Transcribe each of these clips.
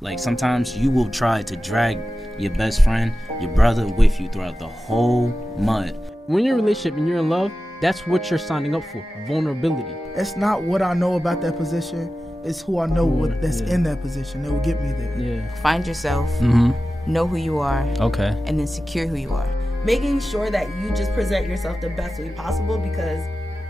Like sometimes you will try to drag your best friend, your brother with you throughout the whole mud. When you're in a relationship and you're in love, that's what you're signing up for. Vulnerability. It's not what I know about that position. It's who I know what that's yeah. in that position that will get me there. Yeah. Find yourself, Mm-hmm. know who you are, Okay. and then secure who you are. making sure that you just present yourself the best way possible because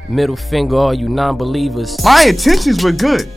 Middle finger, all you non-believers. My intentions were good.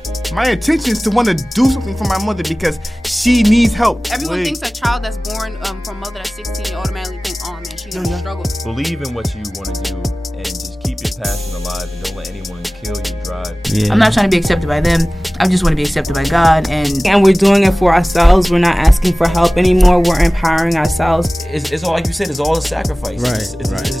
My intentions to want to do something for my mother because she needs help. Everyone Like, thinks a child that's born um, from a mother that's 16 you automatically think, oh man, she's gonna struggle. believe in what you want to do and just keep your passion alive and don't let anyone kill your drive. Yeah. I'm not trying to be accepted by them. I just want to be accepted by God. And and we're doing it for ourselves. We're not asking for help anymore. We're empowering ourselves. it's, it's all like you said. It's all a sacrifice. Right, It's, it's, right. it's a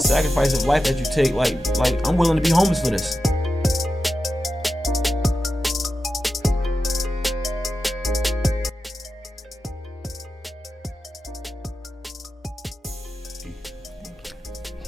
sacrifice of life that you take. Like like I'm willing to be homeless for this.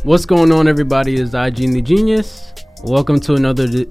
What's going on, everybody? Is IG the Genius. Welcome to another. Di-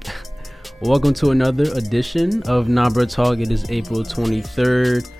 Welcome to another edition of Nabra Talk. It is April 23rd.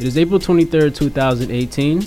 It is April 23rd, 2018.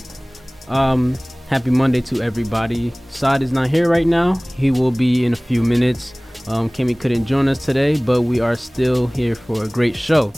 Um, happy Monday to everybody. Saad is not here right now. He will be in a few minutes. Um, Kimmy couldn't join us today, but we are still here for a great show.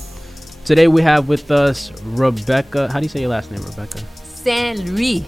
Today we have with us Rebecca. How do you say your last name, Rebecca? San Louis,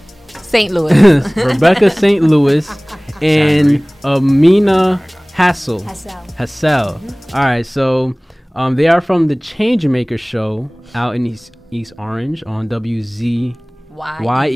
St. Louis. Rebecca St. Louis and Amina Hassel. Hassel. Hassel. All right, so um, they are from the Change Maker show out in East, East Orange on WZYE Why?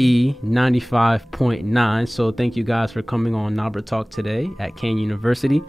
95.9. So thank you guys for coming on Nabra Talk today at Kean University.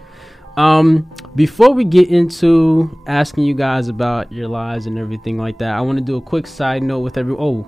Um, before we get into asking you guys about your lives and everything like that, I want to do a quick side note with every. Oh,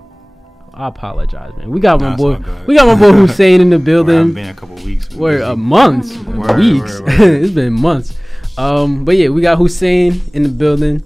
I apologize, man. We got Nah, my boy. We got my boy Hussein in the Where building. been a couple weeks. We're a month, Word, weeks. word, word. it's been months. Um, but yeah, we got Hussein in the building.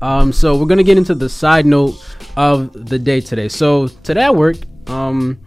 Um, so we're gonna get into the side note of the day today. So today at work, um,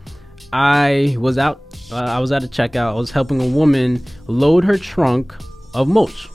I was out. Uh, I was at a checkout. I was helping a woman load her trunk of mulch,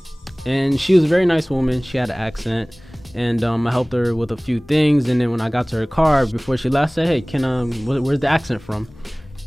and she was a very nice woman. She had an accent, and um, I helped her with a few things. And then when I got to her car, before she left, I said, "Hey, can um, wh- where's the accent from?"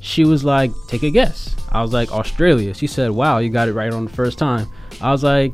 She was like, "Take a guess." I was like, "Australia." She said, "Wow, you got it right on the first time." I was like,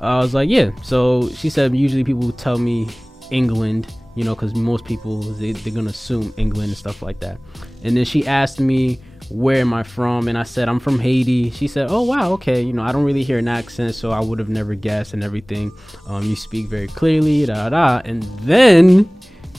I was like, "Yeah." So she said, "Usually people tell me England, you know, because most people they, they're gonna assume England and stuff like that." And then she asked me, "Where am I from?" And I said, "I'm from Haiti." She said, "Oh wow, okay. You know, I don't really hear an accent, so I would have never guessed and everything. Um, you speak very clearly, da da." And then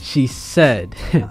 she said,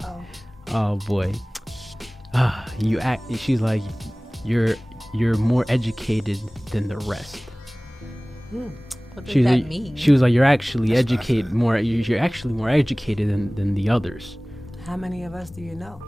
"Oh boy." ah, you act she's like you're you're more educated than the rest What does she was that like, mean? she was like you're actually That's educated more you're you're actually more educated than, than the others How many of us do you know?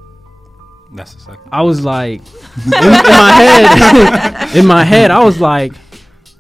That's the second. i was like in, in my head in my head i was like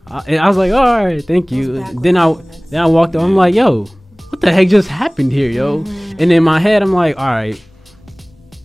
I, I was like all right thank you then i then i walked up i'm like yo what the heck just happened here yo Mm-hmm. and in my head i'm like all right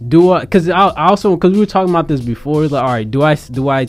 do I? Because I, I also because we were talking about this before. Like, all right, do I do I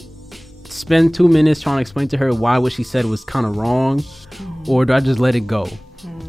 spend two minutes trying to explain to her why what she said was kind of wrong, Mm-hmm. or do I just let it go?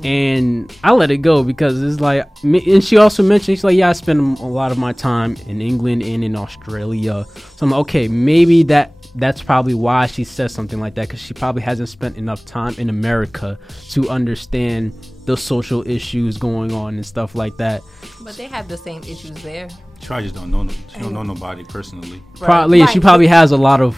And I let it go because it's like, and she also mentioned she's like, yeah, I spend a lot of my time in England and in Australia. So I'm like, okay, maybe that that's probably why she says something like that because she probably hasn't spent enough time in America to understand the social issues going on and stuff like that. but they have the same issues there. She probably just don't know. no- She don't know nobody personally. Probably, Right, she probably has a lot of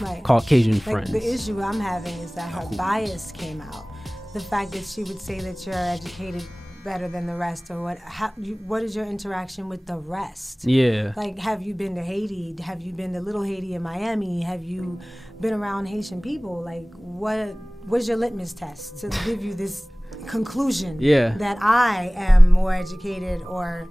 right. Caucasian Like friends. the issue I'm having is that her bias came out. The fact that she would say that you're educated better than the rest, or what? How? You, what is your interaction with the rest? yeah, Like, have you been to Haiti? Have you been to Little Haiti in Miami? Have you been around Haitian people? Like, what? What's your litmus test to give you this conclusion? Yeah. That I am more educated, or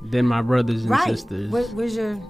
than my brothers and right? sisters. What, where's your?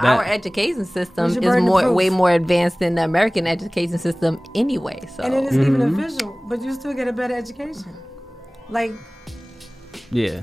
That- Our education system is your burden of more way more advanced than the American education system anyway. So And it isn't even Mm-hmm. official, but you still get a better education. Like, Yeah.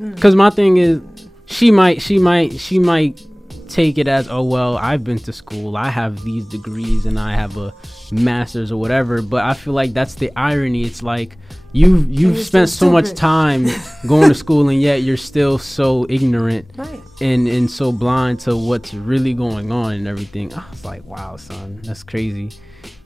Mm. Cuz my thing is she might she might she might take it as oh well I've been to school I have these degrees and I have a masters or whatever but I feel like that's the irony it's like You've you've spent still so much time going to school and yet you're still so ignorant Right. and and so blind to what's really going on and everything. I was like, wow, son, that's crazy.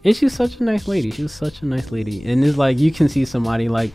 And she's such a nice lady. She was such a nice lady. And it's like you can see somebody like,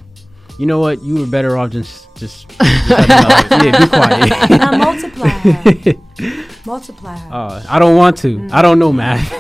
you know what, you were better off just just, just yeah, be quiet. Now multiply multiply her. Uh, I don't want to. I don't know math.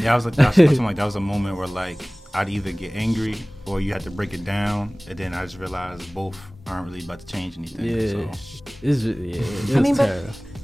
Yeah, I was like, that's something like that was a moment where like I'd either get angry or you had to break it down, and then I just realized both aren't really about to change anything. Yeah, So. it's yeah. It's I mean, but.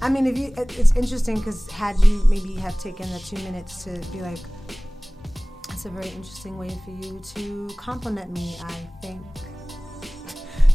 I mean, if you, it, it's interesting because had you maybe have taken the two minutes to be like, that's a very interesting way for you to compliment me. I think.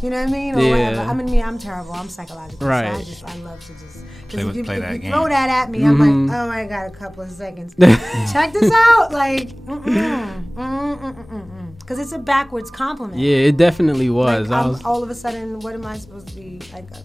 You know what I mean? Or whatever. I mean, me, I'm terrible. I'm psychological. So I just, I love to just. 'cause Play if you, play if that you game. throw that at me, I'm Mhm. like, oh, I got a couple of seconds. Check this out, like, mm-mm, mm-mm, because it's a backwards compliment. Yeah, it definitely was. Like, I was all of a sudden, what am I supposed to be like? uh,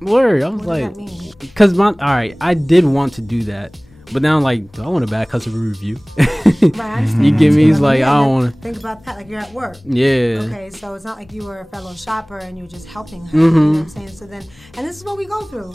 word. I was What like, because my all right, I did want to do that, but now I'm like, do I want a bad customer review. Right, you that get me? too. It's like I don't want to. Think about that, like you're at work. Yeah. Okay, so it's not like you were a fellow shopper and you were just helping her. You know what I'm saying? So then, and this is what we go through.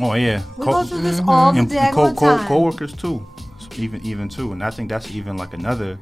Oh yeah, We go through this all the and daggone co- co- time. co-workers too, even even too, and I think that's even like another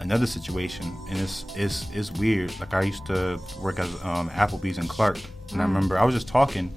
another situation, and it's it's it's weird. Like I used to work as um, Applebee's and Clark, and I Mm. remember I was just talking,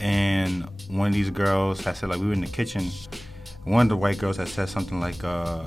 and one of these girls had said like we were in the kitchen. One of the white girls had said something like, uh,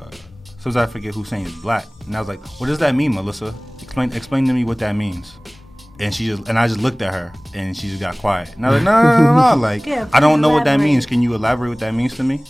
"Sometimes I forget who's saying is black," and I was like, "What does that mean, Melissa? Explain explain to me what that means." And she just and I just looked at her and she just got quiet. And I was like, no, no, no, no, like Yeah, I don't know what that means. Can you elaborate what that means to me?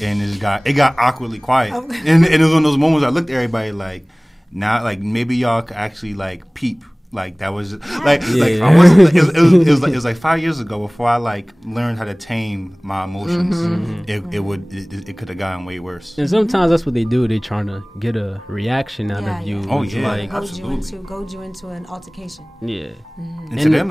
And it got it got awkwardly quiet. Oh. and, and it was one of those moments I looked at everybody like, now like maybe y'all could actually like peep. Like that was like like I wasn't. It was, it, was, it was like it was like five years ago before I like learned how to tame my emotions. Mhm. It, it would it, it could have gotten way worse. And sometimes that's what they do. They're trying to get a reaction out Yeah, of you. yeah. Oh, It's yeah. like goad you into goad you into an altercation. yeah. Mhm. And, to them,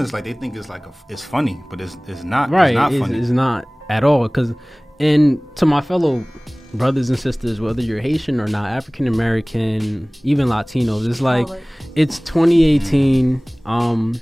it's like they think it's like a, it's funny, but it's it's not. right It's not it's, funny. it's not at all because and to my fellow brothers and sisters whether you're haitian or not african american even latinos it's like it's 2018 um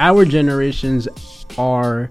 our generations are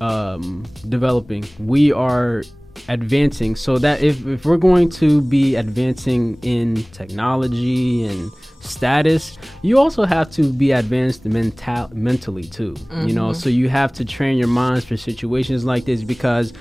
um developing. We are advancing. So that if, if we're going to be advancing in technology and status you also have to be advanced mental mentally too you know? Mhm. so you have to train your minds for situations like this because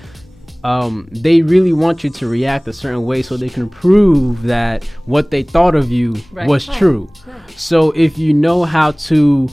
um, they really want you to react a certain way so they can prove that what they thought of you Right. was Right. true so if you know how to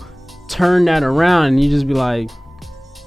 turn that around and you just be like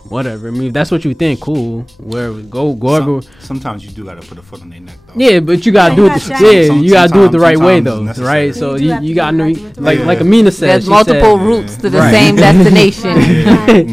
whatever i mean if that's what you think cool where go go Some- over sometimes you do got to put a foot on their neck, though. yeah, but you gotta do it. gotta The, check. yeah, Some- you gotta do it the right way though, right? So You you, you gotta know, right, do it the like right like way. Amina said. There's multiple said- routes to the Right. same destination.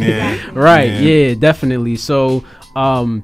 Yeah. right Yeah. yeah. definitely so um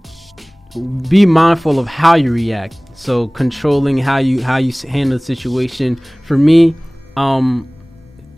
be mindful of how you react so controlling how you how you handle the situation for me um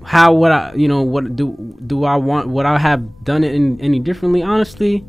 how would i you know what do do i want would i have done it in, any differently honestly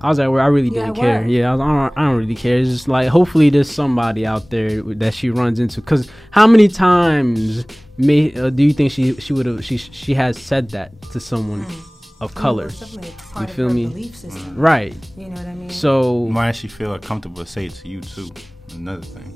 I was like, where I really Yeah, didn't care. Yeah, I, was, I, don't, I don't really care. It's just like, hopefully, there's somebody out there that she runs into. Because how many times may uh, do you think she she would have she she has said that to someone of color? It's definitely a part You feel me? Belief. Right. You know what I mean? So Why does she feel comfortable to say it to you too? Another thing.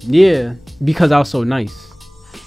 yeah, because I was so nice.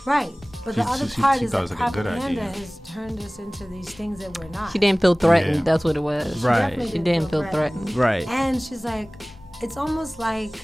right. But the other she- part she is that like propaganda has turned us into these things that we're not. She didn't feel threatened. Yeah. That's what it was. Right. definitely She didn't feel threatened. Right. And she's like, it's almost like,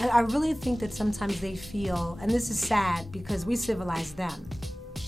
I, I really think that sometimes they feel, and this is sad because we civilize them.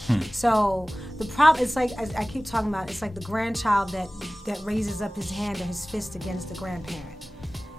Hmm. So the problem, it's like I, I keep talking about. It's like the grandchild that that raises up his hand or his fist against the grandparent.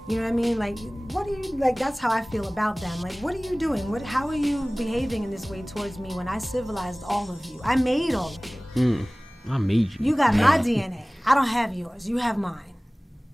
You know what I mean? Like, what are you like? That's how I feel about them. Like, what are you doing? What? How are you behaving in this way towards me when I civilized all of you? I made all of you. Mm, I made you. You got my DNA. I don't have yours. You have mine.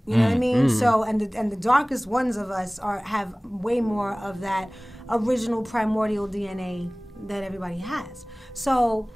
You know what I hmm. mean? Hmm. So and the and the darkest ones of us are have way more of that original primordial DNA that everybody has. So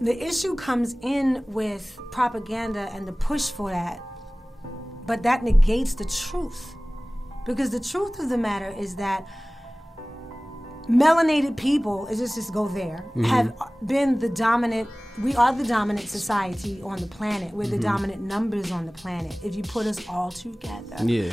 the issue comes in with propaganda and the push for that. But that negates the truth. Because the truth of the matter is that melanated people, let's just, just go there, Mhm. have been the dominant. We are the dominant society on the planet. We're the Mhm. dominant numbers on the planet. If you put us all together, Yeah.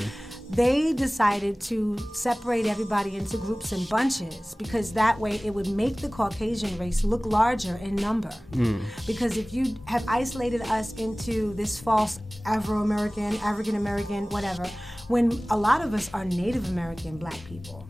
they decided to separate everybody into groups and bunches because that way it would make the Caucasian race look larger in number. Mm. Because if you have isolated us into this false Afro American, African American, whatever, when a lot of us are Native American black people.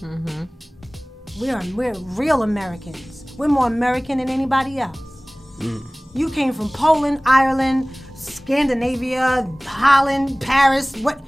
Mm-hmm. We're we're real Americans. We're more American than anybody else. You came from Poland, Ireland, Scandinavia, Holland, Paris. What?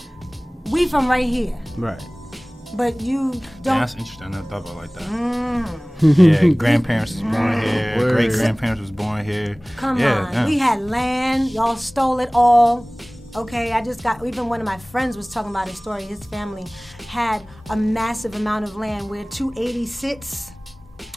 We from right here, Right. but you don't. that's interesting. I never thought about it like that. Mm. yeah, grandparents was born here. Great grandparents was born here. Come yeah, on, yeah. we had land. Y'all stole it all. Okay, I just got. Even one of my friends was talking about his story. His family had a massive amount of land where 280 sits.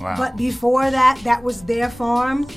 Wow. But before that, that was their farm.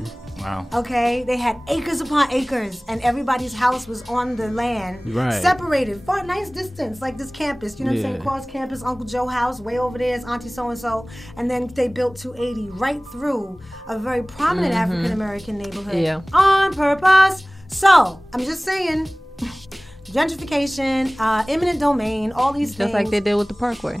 wow. Okay, they had acres upon acres, and everybody's house was on the land, Right. separated far nice distance, like this campus. You know what I'm saying? Yeah. Across campus, Uncle Joe house, way over there is Auntie so and so, and then they built 280 right through a very prominent Mhm. African American neighborhood Yeah. on purpose. So I'm just saying, gentrification, uh, eminent domain, all these Just things. like they did with the Parkway.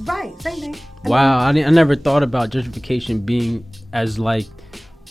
Right, same thing. Wow, I, didn't- I never thought about gentrification being as like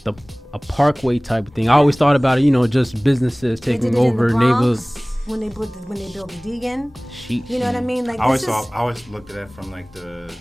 the a parkway type of thing. I always thought about it, you know, just businesses They taking did it in over the neighborhoods. Bronx when they built the, when they built the Deegan. Sheesh. You know what I mean? Like I always saw. I always looked at that from like the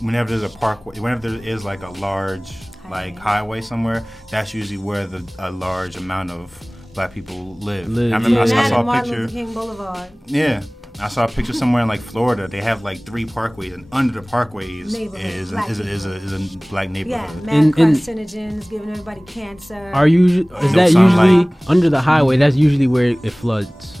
whenever there's a parkway, whenever there is like a large like highway somewhere, that's usually where the a large amount of black people live. Live, I remember yeah. saw- I saw a Martin picture. Luther King Boulevard. Yeah. I saw a picture somewhere in like Florida. They have like three parkways, and under the parkways is a, black is, a, is, a, is a black Yeah, neighborhood. mad And- and- carcinogens, giving everybody cancer. Are you? Is No that sunlight. usually under the highway? That's usually where it floods,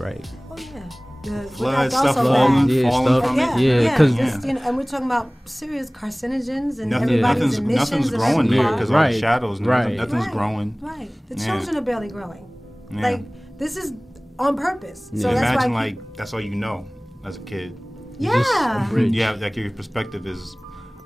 right? Oh yeah. The, but Flood that's stuff also falling. Yeah, falling stuff- from Yeah, it. Yeah, yeah, 'cause- just, you know, and we're talking about serious carcinogens and Nothing, everybody's nothing's, emissions nothing's growing there car. because all the shadows. and right. Nothing's Right, growing. Right. The Yeah. children are barely growing. Yeah. Like this is on purpose. So Yeah, that's imagine why. like that's all you know as a kid. yeah. bridge. Yeah, like your perspective is,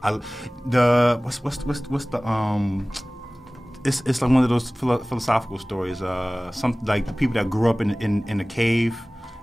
I, the what's what's what's what's the um. It's, it's like one of those philo- philosophical stories. Uh, some like the people that grew up in in, in a cave,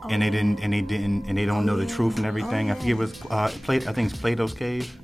and they didn't and they didn't and they don't know the truth and everything. I forget what's uh, Plato. I think it's Plato's cave.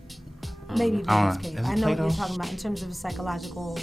Maybe Plato's don't cave. I know what you're talking about in terms of psychological.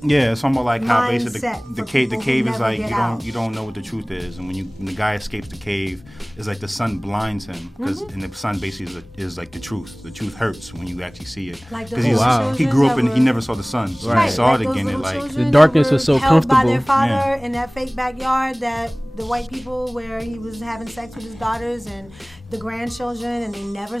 Yeah, it's something like how basically Mindset the, the cave the cave is like you don't out. you don't know what the truth is, and when you when the guy escapes the cave, it's like the sun blinds him because Mm-hmm. and the sun basically is, is like the truth. The truth hurts when you actually see it. Like Because those he's- Wow. he grew up that and he never saw the sun, so Right. he saw like it again. It like The darkness was so held by their father Yeah. in that fake backyard that the white people where he was having sex with his daughters and the grandchildren and they never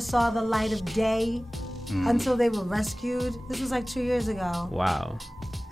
saw the light of day Mm. until they were rescued. This was like two years ago. Wow.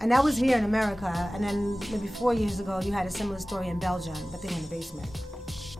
And that was here in America. And then maybe four years ago, you had a similar story in Belgium, but they were in the basement.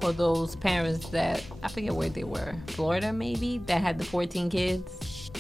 For those parents that I forget where they were, Florida maybe, that had the 14 kids.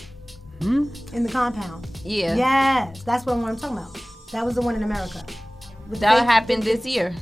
Hmm? In the compound. Yeah. Yes, that's what I'm talking about. That was the one in America. With That fake- happened this year.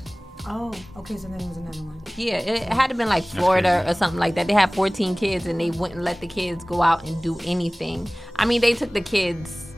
Oh, okay, so then it was another one. Yeah, it had to been like Florida or something like that. They had 14 kids and they wouldn't let the kids go out and do anything. I mean, they took the kids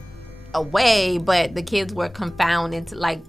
away, but the kids were confounded into like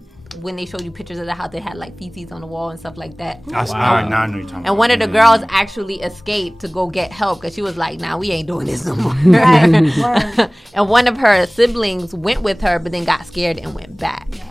when they showed you pictures of the house, they had like feces on the wall and stuff like that. I, wow. I, now I know you're talking And about. one of the Yeah. girls actually escaped to go get help because she was like, "Nah, we ain't doing this no more." Word. and one of her siblings went with her, but then got scared and went back. Yeah.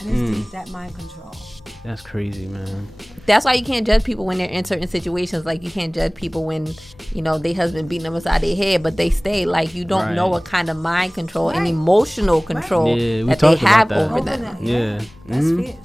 And it's Mm. that mind control. That's crazy, man. That's why you can't judge people when they're in certain situations. Like you can't judge people when you know they husband beating them upside their head, but they stay. Like you don't Right. know what kind of mind control and emotional control Yeah, that they have that. over Over them. that, Yeah. That's Mhm. fierce.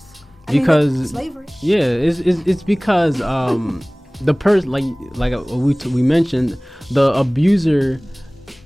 I mean, Because that's slavery. Yeah, it's it's, it's because um the person like like uh, we t- we mentioned the abuser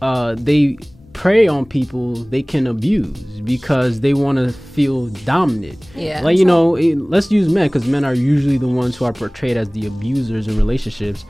uh they prey on people they can abuse because they want to feel dominant. Yeah. Like you know, it, let's use men because men are usually the ones who are portrayed as the abusers in relationships.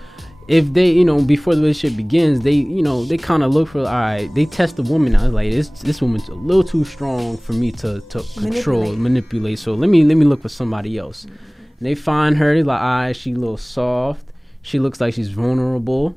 If they, you know, before the relationship begins, they, you know, they kind of look for, all right, they test the woman out. Like this, this woman's a little too strong for me to, to control, Manipulate. So let me, let me look for somebody else. And they find her. They like, all right, she a little soft. She looks like she's vulnerable.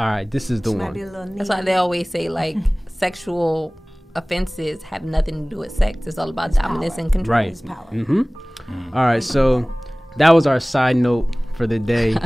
All right, this is the She might one. be a little That's why they always say like sexual offenses have nothing to do with sex. It's all about dominance and control. Right. Mm-hmm. All right, so that was our side note for the day.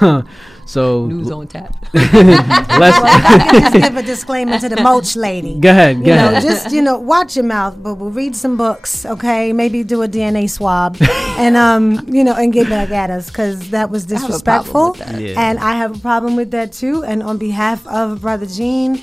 so News on tap. let's Well, I just give a disclaimer to the moach lady. Go ahead, You go know, ahead. just you know, watch your mouth, but we'll read some books, okay? Maybe do a DNA swab, and um, you know, and get back at us because that was have a disrespectful, with that. Yeah. and I have a problem with that too. And on behalf of Brother Gene.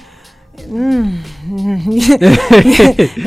Mm,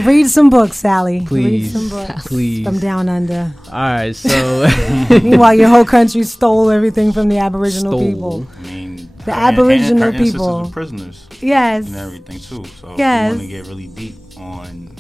read some books, Sally. Please, read some books please. from down under. All right, so Meanwhile, your whole country stole everything from the Aboriginal Stole. people. I mean, The and- Aboriginal ancestors people. were prisoners. Yes. And everything too. So Yes. you want to get really deep on,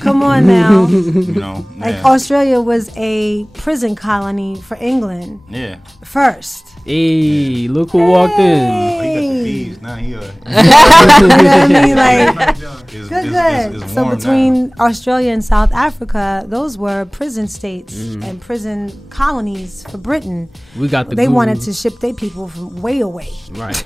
Come on now. you know, Like yeah, Australia was a prison colony for England yeah. first. hey, look who walked Oh, in. he got the bees now. He uh, you know what I mean? Like, is, good, is, good. is, is so warm between Australia and South Africa, those were prison states Mm. and prison colonies for Britain. We got the They guru. wanted to ship their people from way away. Right,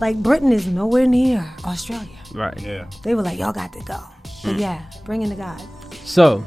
Like Britain is nowhere near Australia. right. Yeah. They were like, y'all got to go. But Mm. yeah, bring in the God. So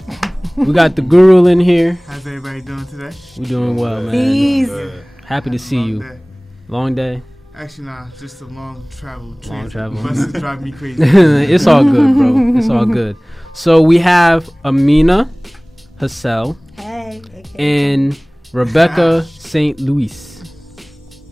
we got the guru in here. How's everybody doing today? We're doing well, man. Peace. Good. Happy to see Long you. day. Long day. Actually, nah, just a long travel. Long travel. Buses drive me crazy. it's all good, bro. It's all good. So we have Amina Hassel Hey. and Rebecca St. Louis.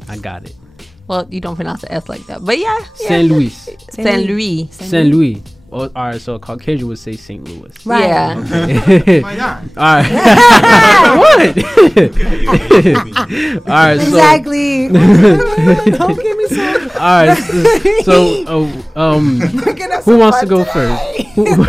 I got it. Well, you don't pronounce the S like that, but yeah. yeah. Saint Louis. Saint Louis. Saint Louis. Oh, all right, so a Caucasian would say St. Louis. Right. Yeah. My God. All right. what? all right. So, Exactly. Don't give me so. all right. So, so uh, um, who wants to go first? Who,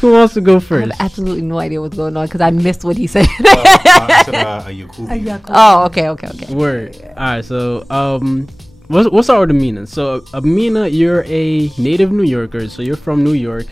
who wants to go first? I first? have absolutely no idea what's going on because I missed what he said. I said, uh, a Yakubi. oh, okay, okay, okay. Word. All right. So, um, what's what's our Amina? So, Amina, you're a native New Yorker. So you're from New York.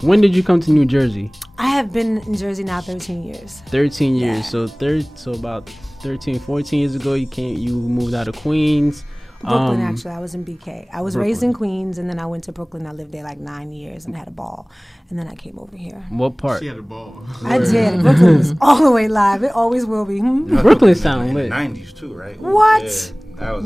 When did you come to New Jersey? I have been in Jersey now 13 years. 13 years. Yeah. So third. So about 13, 14 years ago, you came. You moved out of Queens. Brooklyn, Um, actually. I was in BK. I was raised in Queens, and then I went to Brooklyn. I lived there like nine years and had a ball. And then I came over here. What part? She had a ball. I did. Brooklyn was all the way live. It always will be. Hmm? Brooklyn sound lit. Nineties too, right? What? Yeah, that was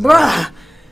Bruh.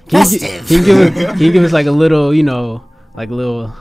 Can you, gi- can you give us, can you give us like a little, you know, like a little?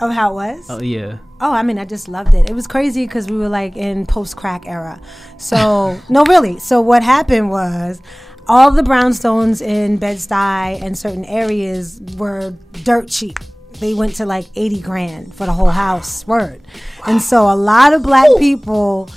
Of how it was? Oh yeah. Oh, I mean, I just loved it. It was crazy because we were like in post crack era. So, no, really. So, what happened was all the brownstones in Bed-Stuy and certain areas were dirt cheap. They went to like 80 grand for the whole house. Word. And so, a lot of black people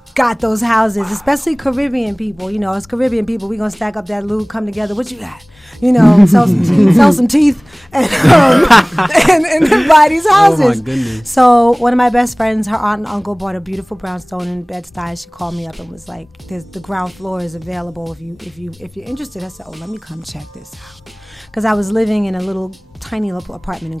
got those houses, especially Caribbean people. You know, as Caribbean people, we gonna stack up that loot, come together. What you got? you know, sell some teeth, sell some teeth and, um, and, and everybody's houses. Oh my goodness. So one of my best friends, her aunt and uncle bought a beautiful brownstone in Bed Stuy. She called me up and was like, "The ground floor is available if you if you if you're interested." I said, "Oh, let me come check this out." Because I was living in a little tiny little apartment in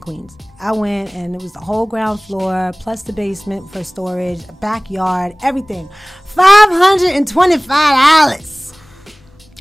Queens. I went and it was the whole ground floor plus the basement for storage, backyard, everything. $525.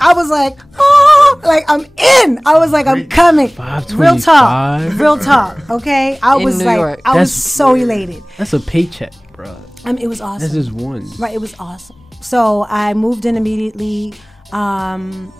I was like, oh, like I'm in. I was like, I'm coming. Real talk, real talk. Okay, I In was New like, York. I was That's- so elated. That's a paycheck, bro. I mean, it was awesome. That's just one. Right, it was awesome. So I moved in immediately. Um,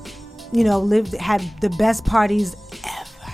you know, lived had the best parties ever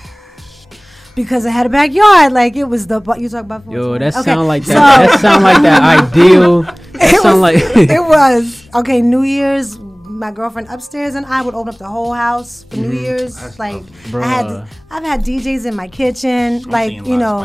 because I had a backyard. Like it was the you talk about. Yo, that Okay, sound like so- that. that sound like that ideal. That it sound was, like. it was okay. New Year's, my girlfriend upstairs and I would open up the whole house for New Mhm. Year's. like I had, I've had DJs in my kitchen. like you know,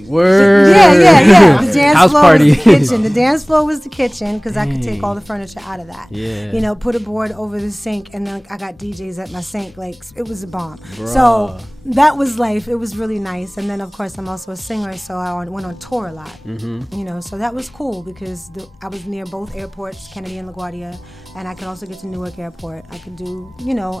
Word. yeah, yeah, yeah. The dance House floor party. was the kitchen. The dance floor was the kitchen because I could take all the furniture out of that. Yeah. You know, put a board over the sink, and then I got DJs at my sink. Like it was a bomb. Bruh. So that was life. It was really nice. And then of course I'm also a singer, so I went on tour a lot. Mhm. You know, so that was cool because the, I was near both airports, Kennedy and LaGuardia, and I could also get to Newark Airport. I could do, you know,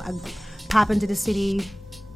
I pop into the city,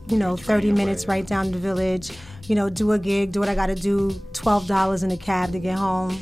you know, 30 minutes right down the village, you know, do a gig, do what I got to do, $12 in a cab to get home.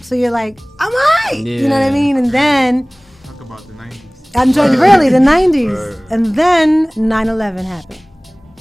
So you're like, I'm right. You know what I mean? And then Talk about the 90s. I'm trying, really, the 90s. And then 9 11 happened.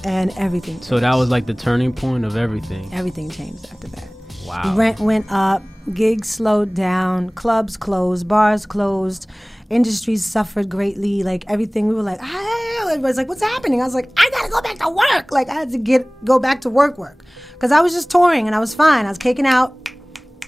And everything So that was like the turning point of everything. Everything changed after that. Wow. Rent went up, gigs slowed down, clubs closed, bars closed, industries suffered greatly. Like everything, we were like, ah, everybody's like, what's happening? I was like, I gotta go back to work. Like I had to get go back to work, work, because I was just touring and I was fine. I was kicking out,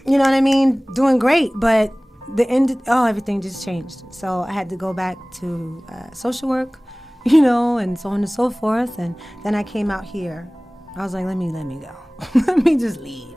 you know what I mean, doing great. But the end, oh, everything just changed. So I had to go back to uh, social work, you know, and so on and so forth. And then I came out here. I was like, let me, let me go. let me just leave.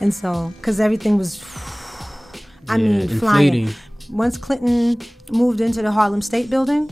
And so, because everything was, I Yeah, mean, flying. Once Clinton moved into the Harlem State Building,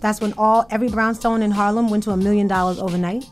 that's when all every brownstone in Harlem went to a million dollars overnight.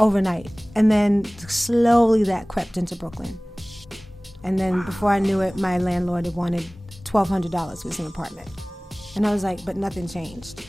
Overnight, and then slowly that crept into Brooklyn. And then before I knew it, my landlord had wanted twelve hundred dollars for same apartment, and I was like, but nothing changed,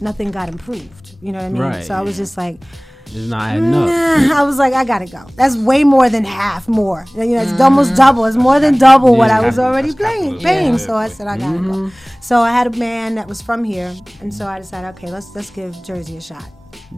nothing got improved. You know what I mean? Right, so I was just like, It's not adding up. Nah, I was like, I gotta go. That's way more than half more. You know, it's almost double. It's more than double what I was already paying. Paying. Yeah. So I said, I gotta go. Mhm. So I had a man that was from here, and so I decided, okay, let's let's give Jersey a shot.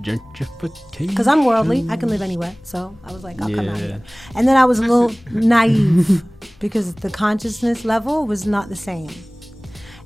Gentrification. Cause I'm worldly, I can live anywhere. So I was like, I'll come out here. And then I was a little naive because the consciousness level was not the same,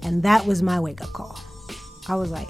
and that was my wake up call. I was like,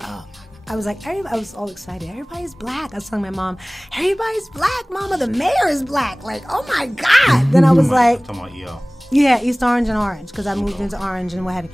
oh my I was like, everybody, I was all excited. Everybody's black. I was telling my mom, everybody's black, mama. The mayor is black. Like, oh my God. then I was like, talking about EO. yeah, East Orange and Orange, because I moved into Orange and what have you.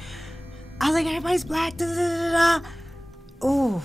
I was like, everybody's black. Da, da, da, da. Ooh.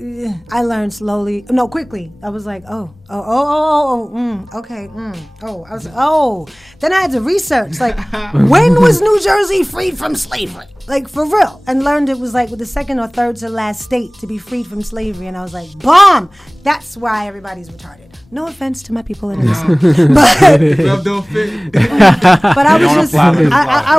Yeah. I learned slowly, no, quickly. I was like, oh, oh, oh, oh, oh, oh mm, okay, mm, oh. I was like, oh. Then I had to research, like, when was New Jersey freed from slavery? Like, for real. And learned it was like the second or third to last state to be freed from slavery. And I was like, bomb! That's why everybody's retarded. No offense to my people in this. but, don't fit. but I was just, I, I, I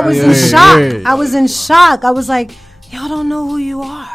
was in Yeah. shock. I was in shock. I was like, y'all don't know who you are.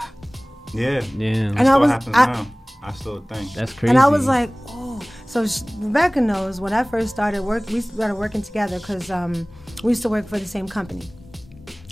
Yeah. Yeah. And I was- happens I- now. I still think. That's crazy. And I was like, oh. So sh- Rebecca knows when I first started work, we started working together because um, we used to work for the same company.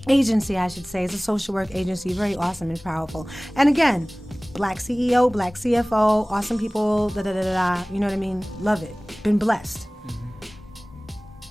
Agency, I should say. It's a social work agency, very awesome and powerful. And again, black CEO, black CFO, awesome people, da da da da da. You know what I mean? Love it. Been blessed.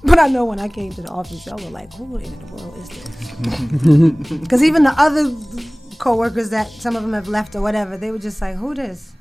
But I know when I came to the office, y'all were like, who in the world is this? Because even the other coworkers that some of them have left or whatever, they were just like, who this?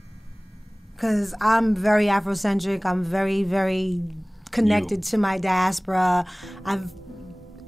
Because I'm very Afrocentric. I'm very, very connected to my diaspora. I've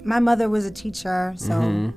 my mother was a teacher, so Mhm.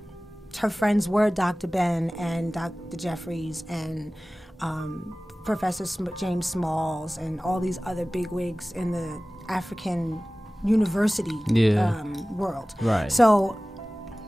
her friends were Dr. Ben and Dr. Jeffries and um, Professor Sm- James Smalls and all these other bigwigs in the African university Yeah. um, world. Right. So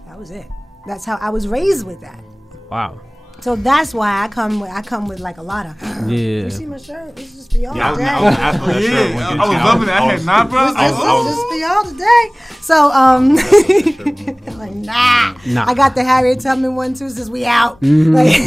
that was it. That's how I was raised with that. Wow. So that's why I come with I come with like a lot of. Yeah. You see my shirt? This is just for y'all Yeah, I was- today. I was asking for that shirt when you I was loving it. I had nah, bro. This I is was- I was- just for y'all today. So um, like nah. Nah. I got the Harriet Tubman one too. Since we out, Mhm. like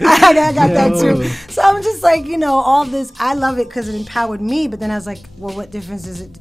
I, I got that too. So I'm just like you know all this. I love it because it empowered me. But then I was like, well, what difference is it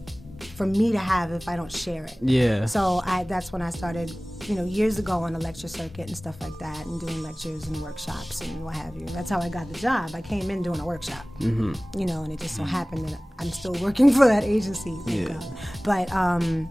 for me to have if I don't share it? Yeah. So I that's when I started, you know, years ago on a lecture circuit and stuff like that, and doing lectures and workshops and what have you. That's how I got the job. I came in doing a workshop, Mhm. you know, and it just so happened that I'm still working for that agency. Yeah. God. But um,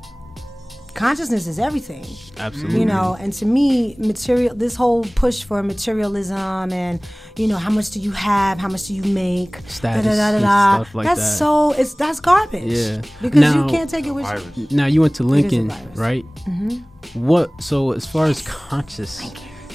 consciousness is everything. Absolutely. You know, and to me, material. This whole push for materialism and you know, how much do you have? How much do you make? Status da, da, da, da, da, stuff like that's that. so. It's that's garbage. Yeah. Because Now- you can't take it with you. Now you went to It is a Lincoln, virus. right? Mhm. What? So as far as conscious,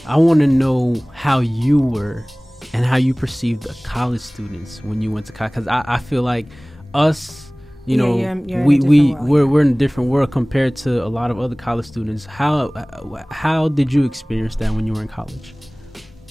I want to know how you were and how you perceived the college students when you went to college. Because I, I feel like us, you Yeah, know, you're- you're we we world. we're we're in a different world compared to a lot of other college students. How how did you experience that when you were in college?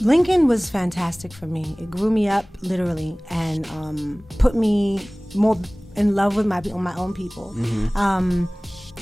Lincoln was fantastic for me. It grew me up literally and um, put me more in love with my my own people. Mhm. Um,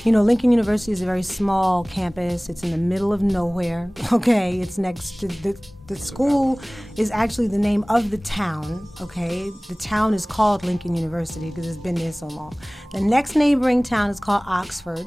you know, Lincoln University is a very small campus. It's in the middle of nowhere. Okay, it's next to the the school is actually the name of the town. Okay, the town is called Lincoln University because it's been there so long. The next neighboring town is called Oxford.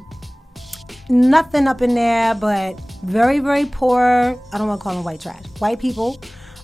Nothing up in there but very very poor. I don't want to call them white trash. White people,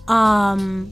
um,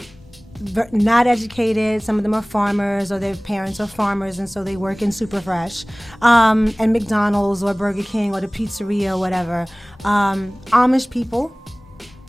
not educated. Some of them are farmers, or their parents are farmers, and so they work in super fresh, um, and McDonald's or Burger King or the pizzeria or whatever. Um, Amish people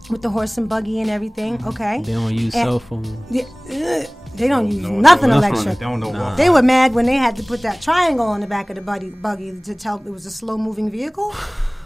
with the horse and buggy and everything. Okay, They don't use And- cell phones. yeah, ugh, they don't use no, nothing no, electric. They don't know what. They were mad when they had to put that triangle on the back of the buggy, buggy to tell it was a slow moving vehicle.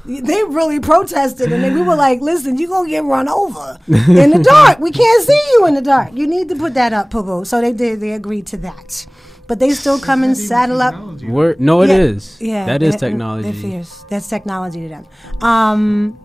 They really protested, and then we were like, "Listen, you are gonna get run over in the dark. We can't see you in the dark. You need to put that up, poo poo." So they did. They agreed to that, but they still come and saddle up. Word, no, it Yeah, is. Yeah, that is they're- technology. They're fierce. That's technology to them. Um,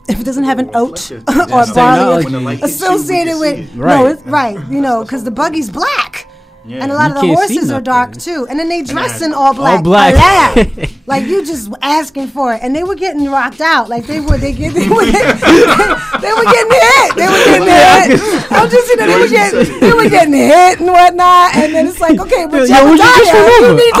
if it doesn't have an oat or That's barley technology. associated with, no, Right. it's right. You know, because the buggy's black. Yeah. And a lot You of the horses are dark too, and then they dress in all black. All black. Laugh. like you just asking for it, and they were getting rocked out. Like they were, they get, they were, they were getting hit. They were getting hit. I'm just, you know, they were getting, they were getting hit and whatnot. And then it's like, okay, but Yo, you, you just you need to I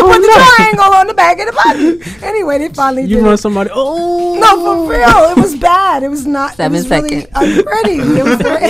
put don't the know. triangle on the back of the buggy. Anyway, they finally You did run somebody. Oh No, for real. It was bad. It was not. Seven it was really seconds. unpretty. It was very,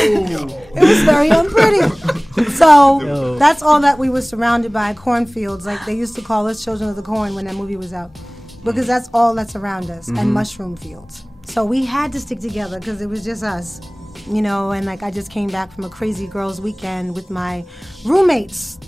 it was very unpretty. So that's all that we were surrounded by cornfields. Like they used to call us children of the corn when that movie was out, because that's all that's around us, Mhm. and mushroom fields. So we had to stick together because it was just us. You know, and like I just came back from a crazy girls' weekend with my roommates.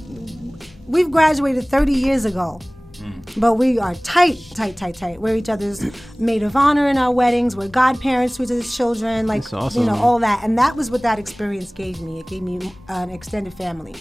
We've graduated 30 years ago. But we are tight, tight, tight, tight. We're each other's maid of honor in our weddings. We're godparents to each other's children. Like, awesome. you know, all that. And that was what that experience gave me. It gave me an extended family.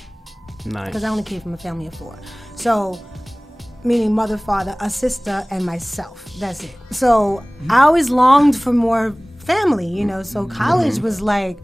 Nice. Because I only came from a family of four. So, meaning mother, father, a sister, and myself. That's it. So, I always longed for more family, you know. So, college was mm-hmm. like,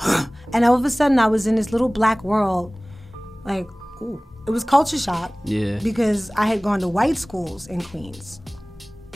and all of a sudden I was in this little black world. Like, ooh, it was culture shock Yeah. because I had gone to white schools in Queens.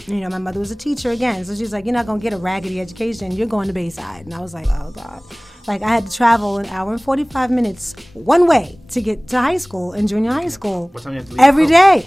You know, my mother was a teacher again, so she's like, "You're not gonna get a raggedy education. You're going to Bayside." And I was like, "Oh God!" Like I had to travel an hour and forty five minutes one way to get to high school and junior high school What time you have to leave? every oh. the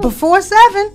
before seven.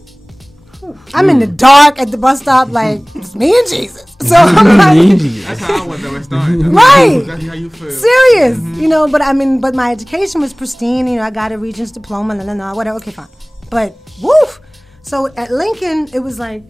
I'm in the dark at the bus stop, like it's me and Jesus. So I'm like, That's how I was though. It started. right. Exactly how you feel. serious mm-hmm. you know but i mean but my education was pristine you know i got a regents diploma no no no whatever okay fine. But woof. So at lincoln it was like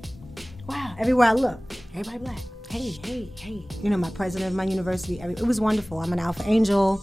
wow everywhere i look everybody black hey hey hey you know my president of my university. It was wonderful i'm an alpha angel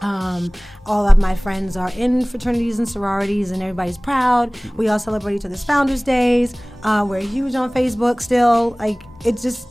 um, all of my friends are in fraternities and sororities, and everybody's proud. We all celebrate each other's Founders Days. Uh, we're huge on Facebook still. Like it just,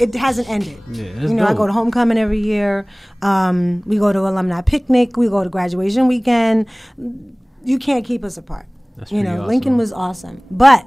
it hasn't ended. Yeah, you know, I go to homecoming every year. Um, we go to alumni picnic. We go to graduation weekend. You can't keep us apart. That's you know, Lincoln was awesome, but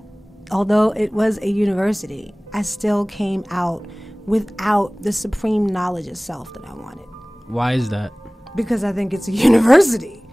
although it was a university, I still came out without the supreme knowledge itself that I wanted Why is that? because I think it's a university.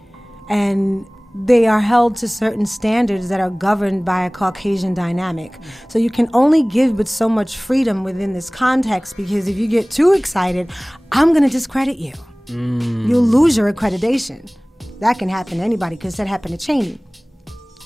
And they are held to certain standards that are governed by a Caucasian dynamic. So you can only give but so much freedom within this context because if you get too excited, I'm going to discredit you. Mm. You'll lose your accreditation. That can happen to anybody because that happened to Cheyney.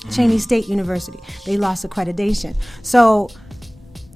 Cheyney State University. They lost accreditation. So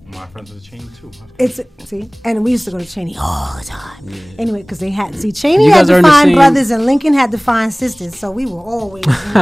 My friends with Cheyney too. it's see, and we used to go to Cheyney all the time. Anyway, because they had see Cheyney You had to the find brothers and Lincoln had to find sisters, so we were always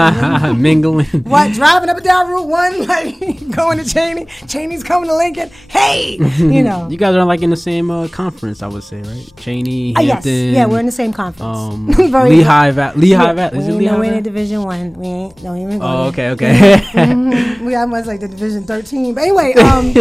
Mingling. what driving up and down Route One, like going to Cheyney. Cheyney's coming to Lincoln. Hey, you know. you guys are like in the same uh, conference, I would say, right? Cheyney, Ah, yes, yeah, we're in the same conference. Um, Lehigh Valley. Lehigh Yeah, Valley. Is we it ain't Lehigh nowhere Valley? in Division One. We ain't don't even go. Oh, there. okay, okay. Mhm. We almost like the Division Thirteen, but anyway, um,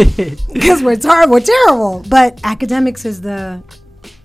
because we're terrible, we're terrible. But academics is the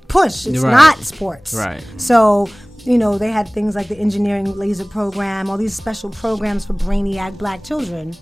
push. It's Right. not sports. Right. So. You know, they had things like the engineering laser program, all these special programs for brainiac black children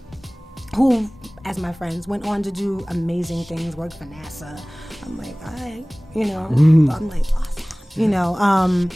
who, as my friends, went on to do amazing things, work for NASA. I'm like, right, you know, I'm like, awesome. You know, um,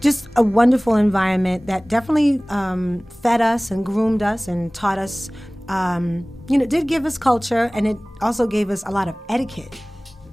just a wonderful environment that definitely um, fed us and groomed us and taught us, um, you know, it did give us culture and it also gave us a lot of etiquette,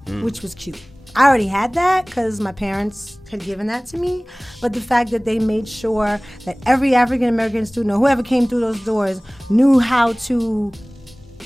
Mm. which was cute. I already had that because my parents had given that to me, but the fact that they made sure that every African American student or whoever came through those doors knew how to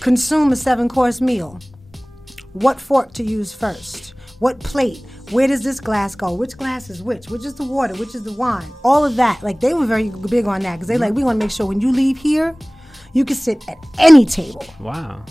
consume a seven course meal. What fork to use first, what plate, where does this glass go, which glass is which, which is the water, which is the wine, all of that. Like they were very big on that because they like we want to make sure when you leave here, you could sit at any table. Wow.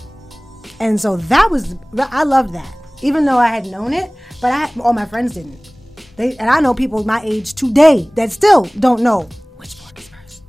And so that was I loved that. Even though I had known it, but I all my friends didn't. They and I know people my age today that still don't know which fork is first.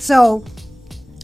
So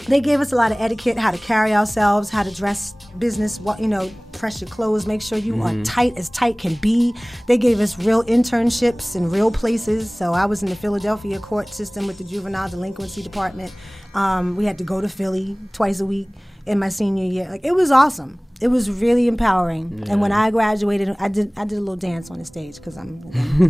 they gave us a lot of etiquette, how to carry ourselves, how to dress business, what you know, press your clothes, make sure you are Mhm. tight as tight can be. They gave us real internships in real places. So I was in the Philadelphia court system with the juvenile delinquency department. Um, we had to go to Philly twice a week in my senior year. Like it was awesome. It was really empowering. And when I graduated, I did I did a little dance on the stage because I'm an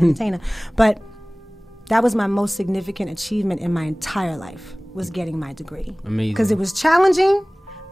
entertainer. But that was my most significant achievement in my entire life was getting my degree Amazing. because it was challenging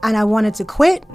and I wanted to quit.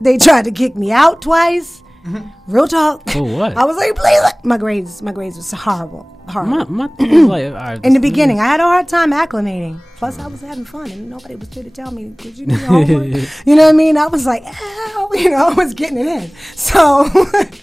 They tried to kick me out twice. Mm-hmm. Real talk. Oh, what? I was like, please. My grades, my grades was horrible, horrible. My, my like, In the beginning, I had a hard time acclimating. Plus, I was having fun, and nobody was there to tell me, "Did you do your homework?" you know what I mean? I was like, Ow, you know, I was getting it in. So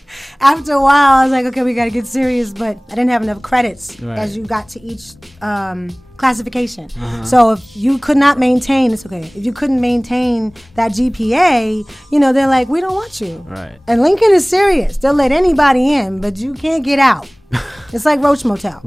after a while, I was like, "Okay, we got to get serious." But I didn't have enough credits Right. as you got to each um, classification. Uh-huh. So if you could not maintain, it's okay. If you couldn't maintain that GPA, you know, they're like, "We don't want you." Right. And Lincoln is serious. They'll let anybody in, but you can't get out. It's like Roach Motel.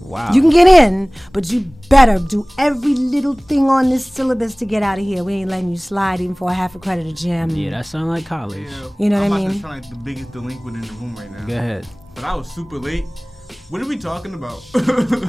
Wow. You can get in, but you better do every little thing on this syllabus to get out of here. We ain't letting you slide even for a half a credit a gym. Yeah, that sounds like college. You know I'm what I about to mean? sound like the biggest delinquent in the room right now. Go ahead. But I was super late. What are we talking about?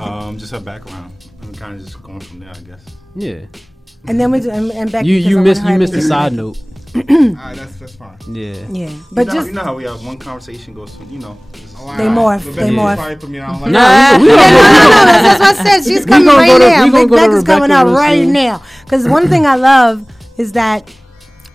um, just her background. I'm kind of just going from there, I guess. Yeah. And then we do, and, and Becky. You you missed you to missed the side note. Alright, that's that's fine. Yeah. Yeah, You but know, just you know how we have one conversation goes to you know. They morph, they morph. Sorry for me, I don't No, like no, that. no, no, that's what I said. She's coming right go to- now. Big go to Becca's coming Rebecca up right now. Because one thing I love is that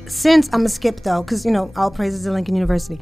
since I'm a skip though, because you know all praises to Lincoln University,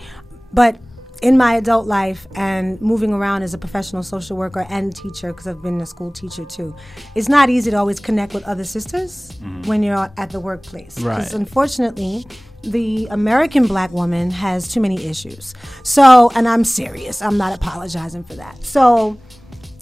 but in my adult life and moving around as a professional social worker and teacher, because I've been a school teacher too, it's not easy to always connect with other sisters mm-hmm. when you're at the workplace. Right. Because unfortunately, the American black woman has too many issues. So, and I'm serious, I'm not apologizing for that. So,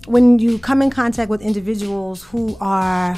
when you come in contact with individuals who are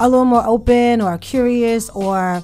a little more open or curious or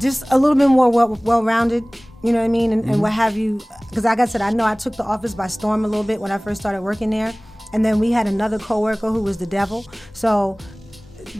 just a little bit more well, well-rounded you know what i mean? And, and mm-hmm. what have you because like i said i know i took the office by storm a little bit when i first started working there. And then we had another coworker who was the devil. So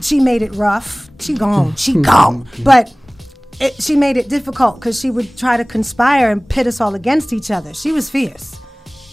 she made it rough. She gone. She gone. But it, she made it difficult because she would try to conspire and pit us all against each other. She was fierce.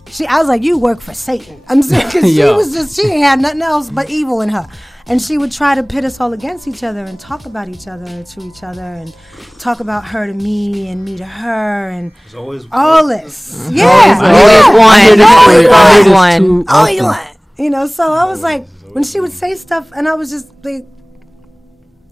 She, I was like, you work for Satan. I'm saying, cause she was just, she ain't had nothing else but evil in her. And she would try to pit us all against each other and talk about each other to each other and talk about her to me and me to her and always all this. Yeah. Always one. I hear this Always story- I this one. Always one. You know, so I was like, when she would say stuff, and I was just like,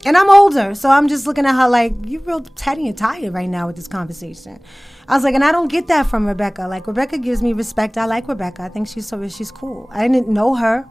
and I'm older, so I'm just looking at her like, you're real tetty and tired right now with this conversation. I was like, and I don't get that from Rebecca. Like Rebecca gives me respect. I like Rebecca. I think she's so she's cool. I didn't know her.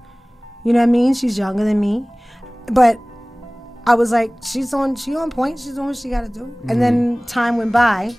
You know what I mean? She's younger than me. But I was like, she's on she on point, she's doing what she gotta do. And then mm-hmm. time went by,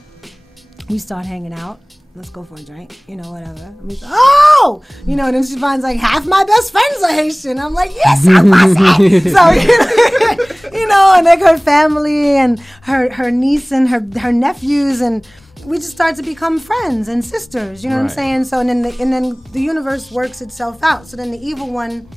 we start hanging out. Let's go for a drink, you know, whatever. And we- oh, you know, and then she finds like half my best friends are Haitian. I'm like, yes, I'm passing. so you know, and like her family and her her niece and her her nephews and we just start to become friends and sisters. You know what I'm saying? So and then the, and then the universe works itself out. So then the evil one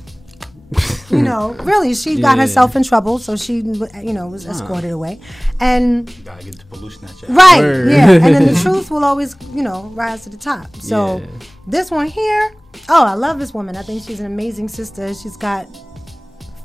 you know, really, she got Yeah. herself in trouble, so she, you know, was escorted away, and Gotta get the pollution out right, Word. yeah, and then the truth will always, you know, rise to the top. So Yeah. this one here, oh, I love this woman. I think she's an amazing sister. She's got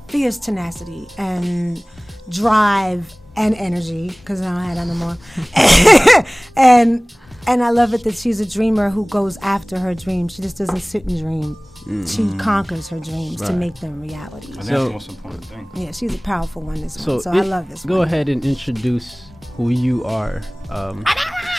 fierce tenacity and drive and energy because I don't have that no more, and. And I love it that she's a dreamer who goes after her dreams. She just doesn't sit and dream. She Mhm. conquers her dreams to make them reality. I think that's So- the most important thing. Yeah, she's a powerful one. This So, one, so I love this Go one. ahead and introduce who you are, um,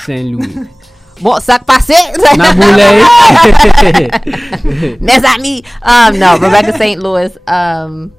Saint Louis. What sac passé? Naboule. Mes amis. Um, no, Rebecca St. Louis. Um,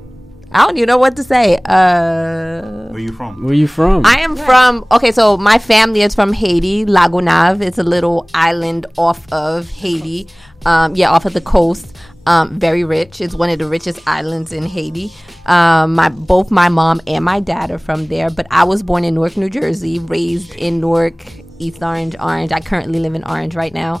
I don't even know what to say. Uh, Where you from? Where you from? I am from. Okay, so my family is from Haiti, La Gonâve. It's a little island off of Haiti. Um, yeah, off of the coast. Um, very rich. It's one of the richest islands in Haiti. Um, my both my mom and my dad are from there, but I was born in Newark, New Jersey, raised in Newark, East Orange, Orange. I currently live in Orange right now.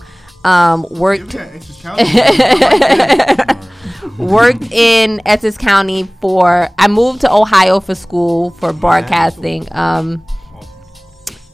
Um, worked worked in Essex County for. I moved to Ohio for school for broadcasting. Um,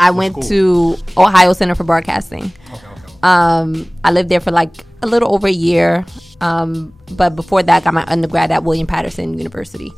I went to Ohio Center for Broadcasting. Um, I lived there for like a little over a year. Um, but before that, I got my undergrad at William Paterson University.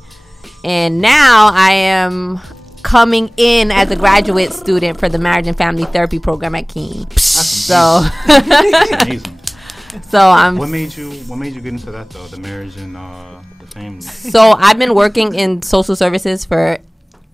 And now I am coming in as a graduate student for the marriage and family therapy program at Kean. So, so I'm What made you? What made you get into that though? The marriage and uh, the family. so I've been working in social services for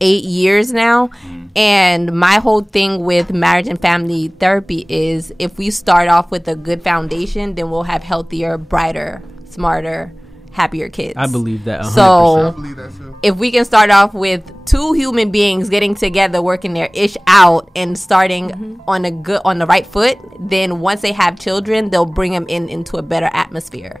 eight years now. Mm. And my whole thing with marriage and family therapy is if we start off with a good foundation, then we'll have healthier, brighter, smarter, happier kids. I believe that. 100%. So if we can start off with two human beings getting together, working their ish out, and starting on a good on the right foot, then once they have children, they'll bring them in into a better atmosphere,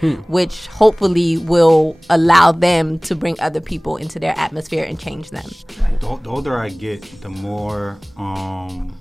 Hmm. which hopefully will allow them to bring other people into their atmosphere and change them. The, the older I get, the more um,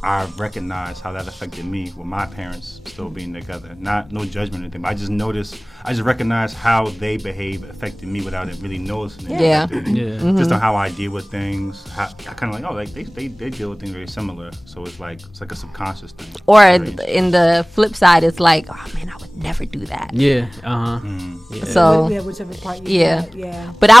I recognize how that affected me with my parents still being together. Not no judgment or anything, but I just noticed. I just recognize how they behave affected me without it really noticing. it Yeah. affected me. Yeah. Just Mhm. on how I deal with things. How, I kind of like oh like they, they they deal with things very similar. So it's like it's like a subconscious thing. Or in the flip side, it's like, oh man, I would never do that. Yeah. Uh huh. Mm. Yeah. So Yeah, whichever part you yeah, get, yeah. But I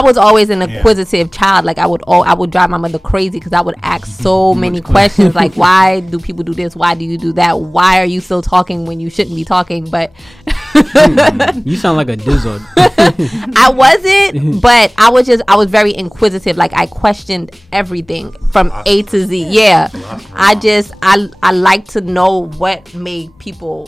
was always an Yeah. inquisitive child. Like I would, all I would drive my mother crazy because I would ask so many questions. Like, why do people do this? Why do you do that? Why are you still talking when you shouldn't be talking? But hmm. you sound like a dizzard. I wasn't. But I was just, I was very inquisitive. Like I questioned everything from A to Z. Yeah, I just, I, I like to know what made people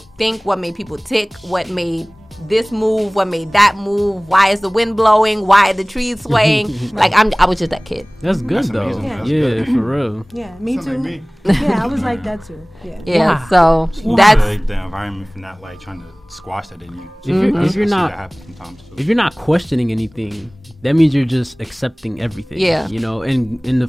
think, what made people tick, what made this move, what made that move, why is the wind blowing, why are the trees swaying? like I'm, I was just that kid. That's good That's though. amazing. Yeah, That's good. for real. Yeah, me Sound too. like me. Yeah, I was like that too. Yeah. Yeah, so School that's the, the environment for not like trying to squash that in you. If you're, Mm-hmm. if you're not that happen sometimes. too. if you're not questioning anything, that means you're just accepting everything. Yeah. You know, and in the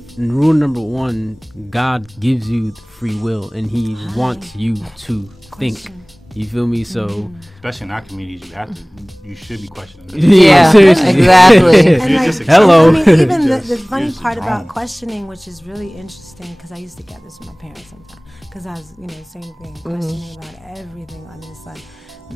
in rule number one, God gives you free will, and He wants you to think. You feel me? So. Especially in our communities, you have to, you should be questioning. Yeah, seriously. exactly. You're And like, Hello. I mean, even the, Just- the funny you're part about questioning, which is really interesting, because I used to get this with my parents sometimes, because I was, you know, the same thing, mm. questioning about everything under the sun.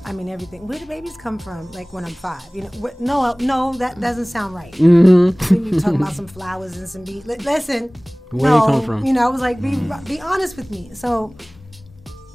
I mean, everything. Where do babies come from? Like when I'm five, you know? Wh- no, no, that doesn't sound right. Mm-hmm. You talking about some flowers and some bees. Li- listen, Where no, they come from? You know, I was like, be mm-hmm. be honest with me. So.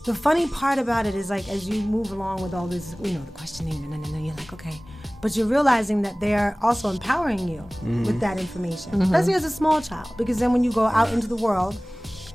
The funny part about it is like as you move along with all this, you know, the questioning, and then, and then you're like, okay, but you're realizing that they're also empowering you with mm-hmm. that information, mm-hmm. especially as a small child, because then when you go out into the world,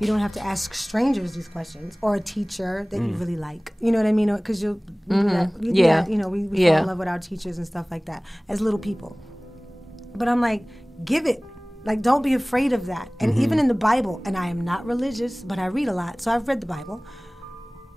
you don't have to ask strangers these questions or a teacher that you mm. really like. You know what I mean? Because you, we do that- mm-hmm. we do Yeah. that, you know, we, we Yeah. fall in love with our teachers and stuff like that as little people. But I'm like, give it. Like, don't be afraid of that. And even in the Bible, and I am not religious, but I read a lot, so I've read the Bible.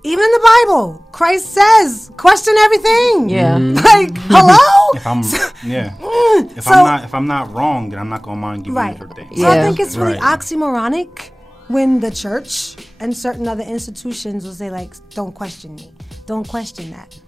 Even in the Bible, Christ says, question everything. Yeah. Like, hello? If I'm, yeah. Mm, If so- I'm not, if I'm not wrong, then I'm not gonna mind giving Right. you for things. So I think it's really Right. oxymoronic when the church and certain other institutions will say, like, don't question me. Don't question that.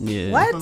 Yeah. What?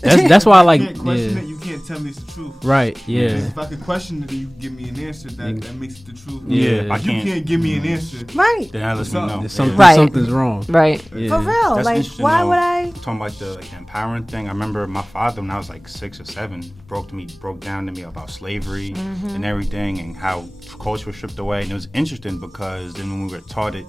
But like, That's that's why I like. you can't question Yeah. it. You can't tell me it's the truth. Right. Because Yeah. If I could question it, then you give me an answer. That, that makes it the truth. Yeah. if I you can't, can't give me an answer. Right. then I let me Something. know. Something, Right. something's wrong. Right. Yeah. For real. That's like, interesting, why though. would I? Talking about the like, empowering thing, I remember my father when I was like six or seven broke to me, broke down to me about slavery Mm-hmm. and everything, and how culture was stripped away. And it was interesting because then when we were taught it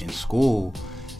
in school,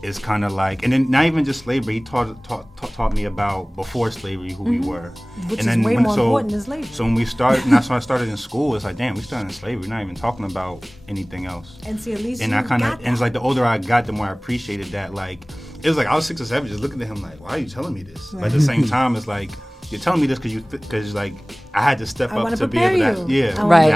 it's kind of like, and then not even just slavery. He taught taught, taught, taught me about before slavery who we were, Mm-hmm. Which and is then way when, more so, important than slavery. So when we started, and that's when I started in school. It's like, damn, we started in slavery. We're not even talking about anything else And see, at least and you I kind of and it's like the older I got, the more I appreciated that. Like it was like I was six or seven, just looking at him like, why are you telling me this? But at the same time, it's like you're telling me this because you because like I had to step I up wanna be able to you. yeah I Right.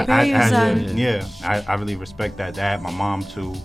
prepare you, I, I, son. yeah, I, I really respect that. That my mom too.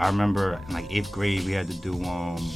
I remember in like eighth grade we had to do um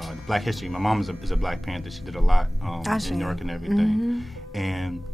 uh, Black History. My mom is a, is a Black Panther. She did a lot um, in New York and everything. Mhm. And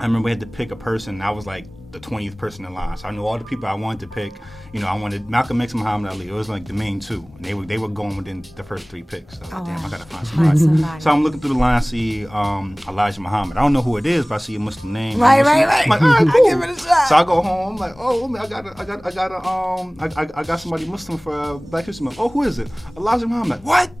I remember we had to pick a person. and I was like the 20th person in line. So I knew all the people I wanted to pick. You know, I wanted Malcolm X and Muhammad Ali. It was like the main two. And they were they were going within the first three picks. So I was like, Oh, damn, wow. I gotta find somebody. somebody. So I'm looking through the line, I see um, Elijah Muhammad. I don't know who it is, but I see a Muslim name. Right, I'm right, right. I'm like, all right, I give it a shot. So I go home. I'm like, oh, man, I got a, I got I got a, um I, I, I got somebody Muslim for uh, Black History Month. Oh, who is it? Elijah Muhammad. What?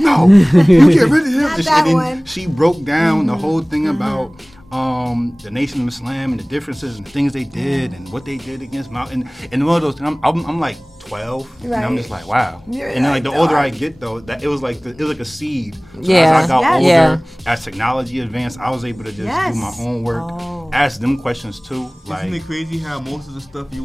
No, you get rid of him. Not And she- that and one. She broke down the Mhm, whole thing about um, the Nation of Islam and the differences and the things they did and what they did against Mount and and one of those. I'm, I'm, I'm like 12, and I'm just like, wow. You're and then like the like, older I get though, that it was like the, it was like a seed. So Yeah. As I got Yes. older, Yeah. as technology advanced, I was able to just Yes. do my own work, Oh. ask them questions too. Like, Isn't it crazy how most of the stuff you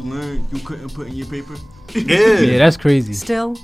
learned you couldn't put in your paper? yeah, Yeah, that's crazy. Still,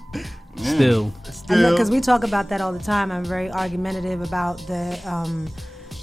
Still. because we talk about that all the time. I'm very argumentative about the um,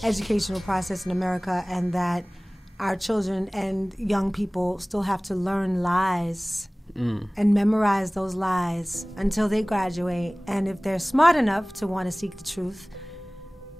educational process in America, and that our children and young people still have to learn lies Mm. and memorize those lies until they graduate. And if they're smart enough to want to seek the truth,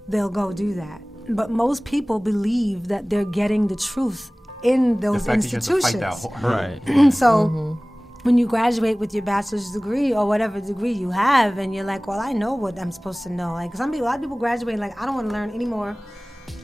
they'll go do that. But most people believe that they're getting the truth in the those fact that you have to institutions. fight that whole. Right. so when you graduate with your bachelor's degree or whatever degree you have, and you're like, well, I know what I'm supposed to know. Like some people, a lot of people graduate like, I don't want to learn anymore.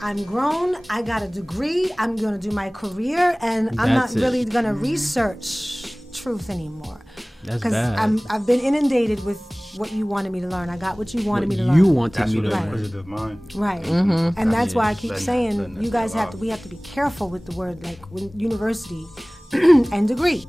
I'm grown. I got a degree. I'm gonna do my career, and I'm That's not it. really gonna research truth anymore. Because. I'm I've been inundated with what you wanted me to learn. I got what you wanted What me to you learn. You wanted That's me to learn. inquisitive mind. Right. Mhm. And that's why I keep Letting- saying letting you guys have to we have to be careful with the word like university and degree.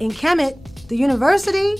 In Kemet, the university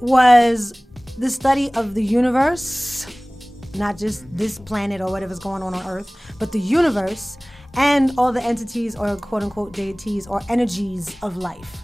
was the study of the universe, not just this planet or whatever's going on on Earth, but the universe and all the entities or quote unquote deities or energies of life,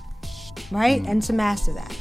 right? Mm-hmm. And to master that.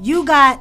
You got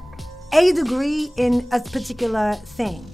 a degree in a particular thing.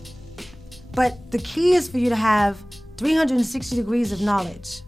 But the key is for you to have 360 degrees of knowledge.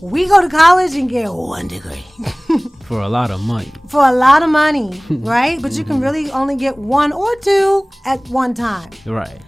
We go to college and get one degree For a lot of money. for a lot of money, right? But you can really only get one or two at one time. Right.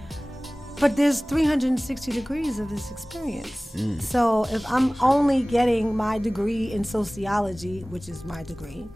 But there's 360 degrees of this experience. Mm. So if I'm only getting my degree in sociology, which is my degree,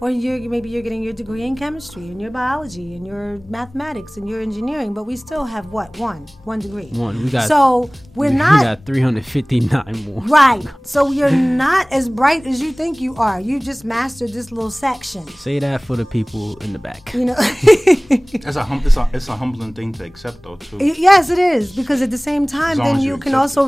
or you're maybe you're getting your degree in chemistry and your biology and your mathematics and your engineering, but we still have what one one degree. One. We got. So we're not. we not got 359 more. right. So you're not as bright as you think you are. You just mastered this little section. Say that for the people in the back. You know. It's a hum- it's a it's a humbling thing to accept though too. Y- Yes, it is because at the same time, then you you can accept also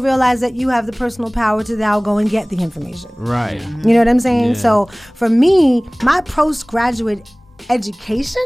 realize that you have the personal power to now go and get the information. Right. You know what I'm saying? Yeah. So for me, my postgraduate education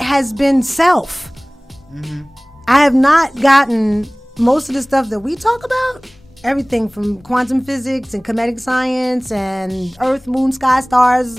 has been self. Mm-hmm. I have not gotten most of the stuff that we talk about. Everything from quantum physics and Kemetic science and Earth, Moon, Sky, Stars,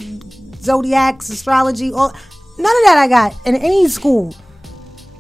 zodiacs, astrology. All none of that I got in any school.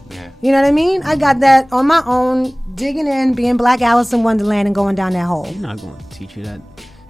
Yeah. You know what I mean? I got that on my own, digging in, being Black Alice in Wonderland, and going down that hole. They're not going to teach you that.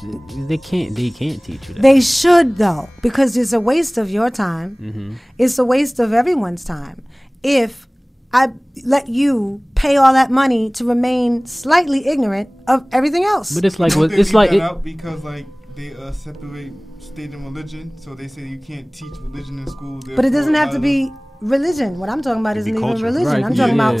They- They can't. They can't teach you that. They should though, because it's a waste of your time. hmm It's a waste of everyone's time. If I let you pay all that money to remain slightly ignorant of everything else. But it's like Don't what- they it's like it, out because like they uh, separate state and religion, so they say you can't teach religion in school. But it doesn't have to be religion. What I'm talking about It'd isn't even culture. religion. Right, I'm yeah, talking yeah, about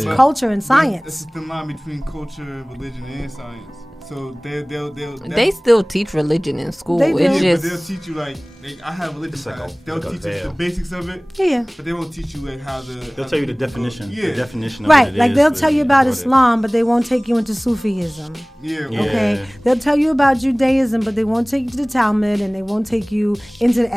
yeah. culture and But science. It's the line between culture, religion, and science. So they they'll they'll They still teach religion in school. They It's do. Yeah, just but they'll teach you like, like I have religion like class. a- they'll like teach you the basics of it. Yeah, yeah. But they won't teach you like how the. They'll how tell you the people go- definition. Yeah. The definition of Right, what it like is, they'll tell you about what Islam, but they won't take you into Sufism. Yeah. Yeah. Okay, they'll tell you about Judaism, but they won't take you to the Talmud and they won't take you into the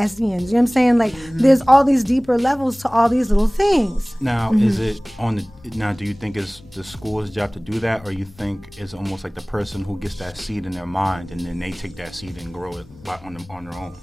Essenes. You know what I'm saying? Like, Mm-hmm. there's all these deeper levels to all these little things. Now, Mhm. is it on the now? Do you think it's the school's job to do that, or you think it's almost like the person who gets that seed in their mind and then they take that seed and grow it by, on them on their own?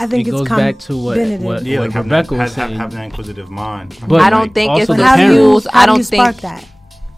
I think It it's goes come back to what- definitive. what- Yeah, like having Rebecca that, was have, saying. having that inquisitive mind. But I don't like, think it's the the How do you, schools. I do you don't think that?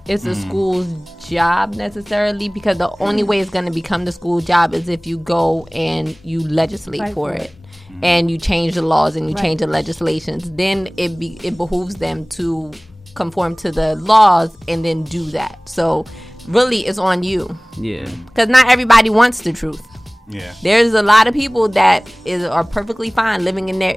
it's a Mm. school's job necessarily because the only way it's going to become the school job is if you go and you legislate Fight for for it. it. And you change the laws and you Right. change the legislations, then it be it behooves them to conform to the laws and then do that. So really, it's on you Yeah. because not everybody wants the truth. Yeah. There's a lot of people that is are perfectly fine living in their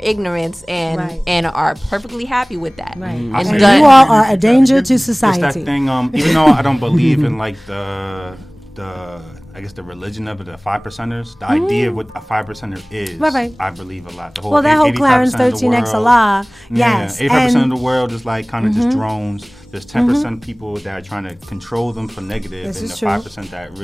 ignorance and Right. and are perfectly happy with that. Right. Mm-hmm. And see. done- You all are a danger to It's society. that thing. Um, even though I don't believe in like the the I guess the religion of it, the five percenters, the idea of what a five percenter is, Mm-hmm. Right, right. I believe a lot. The whole Well, that eight- whole Clarence of the 13X world- Allah, Yeah, yes, eighty-five percent of the world is like kind of just Mhm. drones. There's 10 percent people that are trying to control them for negative, This and is the true. five percent that really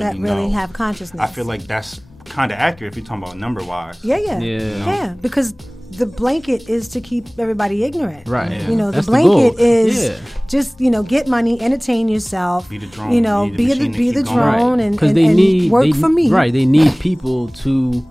That really know. have consciousness. I feel like that's kind of accurate if you're talking about number wise. Yeah, yeah, Yeah. yeah, Because the blanket is to keep everybody ignorant. Right. You know, That's the the blanket goal. is Yeah. just you know get money, entertain yourself. Be the drone. You know, Be the be the machine to be the drone and, because and, they and need work they, for me. Right, they need people to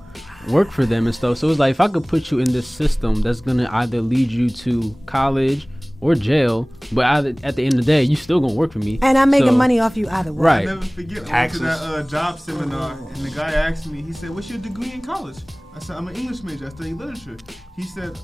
work for them and stuff. So it's like if I could put you in this system that's gonna either lead you to college or jail, but either, at the end of the day, you still gonna work for me. And I'm making So- money off you either way. Right. I'll never forget. Taxes. I went to that uh, job seminar, and the guy asked me. He said, "What's your degree in college?" I said, "I'm an English major. I study literature." He said,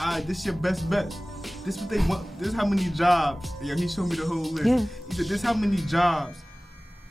"Ah, this your best bet. This what they want. This is how many jobs." Yeah, he showed me the whole list. Yeah. He said, "This how many jobs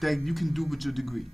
that you can do with your degree."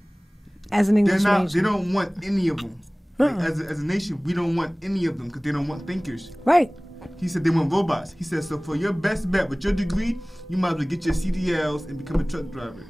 As an English They're not. major. They don't want any of them. Like, Uh-uh. as, a, as a nation, we don't want any of them because they don't want thinkers. Right. He said they want robots. He said so for your best bet with your degree, you might as well get your CDLs and become a truck driver.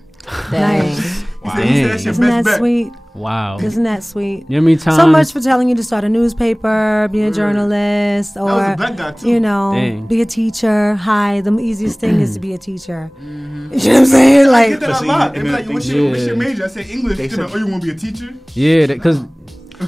Nice. He said, he said that's your Isn't that bet. sweet? Wow. Isn't that sweet? You know how many So much for telling you to start a newspaper, be a journalist, That was a or black guy, too. you know, Dang. be a teacher. Hi, the easiest thing is to be a teacher. Mm-hmm. You know what I'm saying? I Like, get that a Especially lot. They be like, what's thing- your, what's your major? I say English. They They like, oh, you want to be a teacher? Yeah, because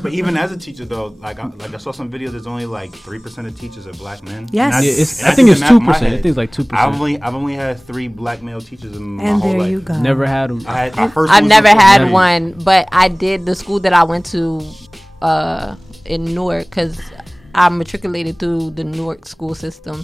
But even as a teacher, though, like I, like I saw some videos, there's only like three percent of teachers are black men. Yes. And Yeah, it's- and I think it's the math in my 2%. I think it's like 2%. I've only I've only had three black male teachers in my and whole there life. you go. never had them. I had, my first I've never had Cincinnati. one, but I did the school that I went to uh, in Newark because I matriculated through the Newark school system.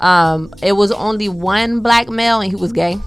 Um, it was only one black male, and he was gay.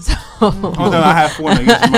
So, Oh no, I had four. You just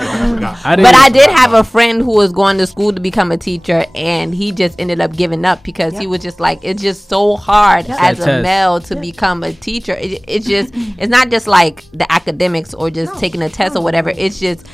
reminded me. I, but I did have a friend who was going to school to become a teacher, and he just ended up giving up because he was just like, it's just so hard Yep. as a male to become a teacher. It, it's just, it's not just like the academics or just taking a test or whatever. It's just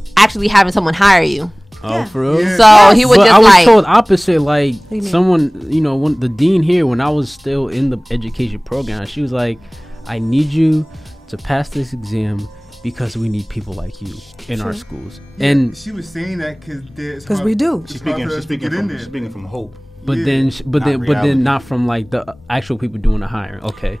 actually having someone hire you. Oh, for real? So he was But just I was like, told opposite. Like you someone, you know, when the dean here, when I was still in the education program, she was like, "I need you to pass this exam because we need people like you in our schools." And she was saying that because there's 'Cause we do. She's speaking. She's speaking from. She's speaking from hope. but Yeah. then, but Not then, but then not from like the actual people doing the hiring. Okay.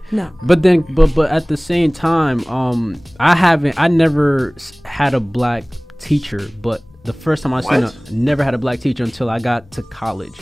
No. But then, but but at the same time, um, I haven't. I never had a black teacher, but the first time I seen a never had a black teacher until I got to college.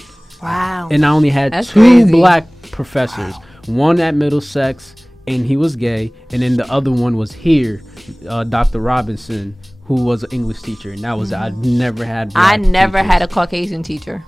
wow. and I only had That's two crazy. black professors. One at Middlesex, and he was gay, and then the other one was here, uh, Dr. Robinson, who was an English teacher, and that was I never had. Mm-hmm. I never teachers. had a Caucasian teacher.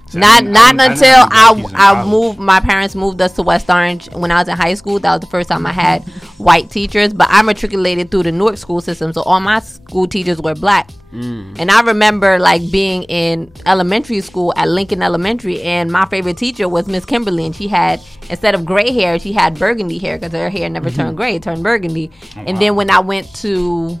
Not I not I until I in I moved. My parents moved us to West Orange when I was in high school. That was the first time I had white teachers. But I matriculated through the Newark school system, so all my school teachers were black. And I remember like being in elementary school at Lincoln Elementary, and my favorite teacher was Miss Kimberly, and she had instead of gray hair, she had burgundy hair because her hair never turned gray; it turned burgundy. and then when I went to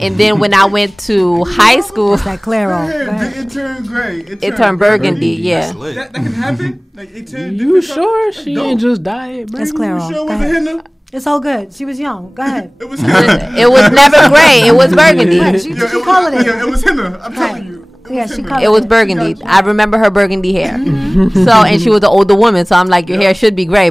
and then when I went to high school, that Claro. Her Go hair ahead. didn't turn gray. It, it turned turned burgundy. Yeah. That, that can happen. Like it turned. You sure color. she That's ain't dope. just died? That's baby? Claro. You sure Go was a henna? It's all good. She was young. Go ahead. It was. It was never gray; it was burgundy. Right, she, Yeah, she it called was, it. yeah, it was henna. I'm Right. telling you. It Yeah, was she henna. called It was burgundy. I remember her burgundy hair. Mm-hmm. so, and she was an older woman, so I'm like, your hair should be gray,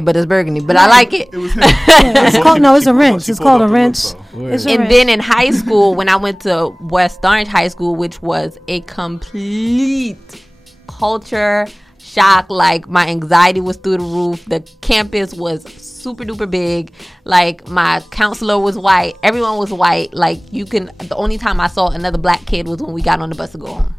but it's burgundy. But I like it. It was henna. Yeah, it's called no. It's a wrench. It's called a up the wrench. look. It's a And wrench. then in high school, when I went to West Orange High School, which was a complete culture shock, like my anxiety was through the roof. The campus was super duper big. Like my counselor was white. Everyone was white. Like you can. The only time I saw another black kid was when we got on the bus to go home.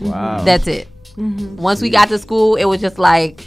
Wow. That's it. Mm-hmm. Once we got to school, it was just like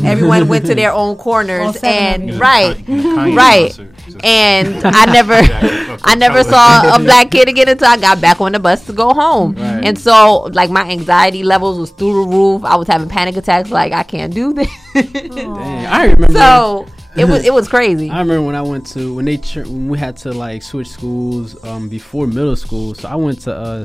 Everyone went to their own corners, seven and you. right, Kanye right. concert. And I never, I never saw a black kid again until I got back on the bus to go home. Right. And so, like, my anxiety levels was through the roof. I was having panic attacks. Like, I can't do this. Dang, I remember. So it was it was crazy. I remember when I went to when they tr- when we had to like switch schools um, before middle school. So I went to uh,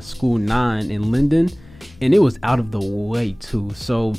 school nine in Linden, and it was out of the way too. So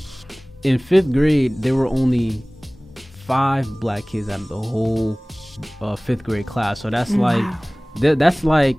in fifth grade, there were only five black kids out of the whole uh, fifth grade class. So that's like th- that's like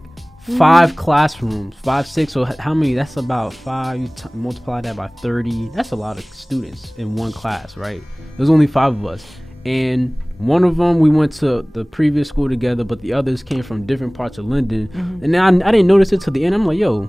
five classrooms, five six. So how many? That's about five. You t- multiply that by thirty. That's a lot of students in one class, right? There's only five of us, and one of them we went to the previous school together, but the others came from different parts of Linden. And I, I didn't notice it till the end. I'm like, yo,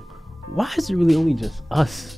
why is it really only just us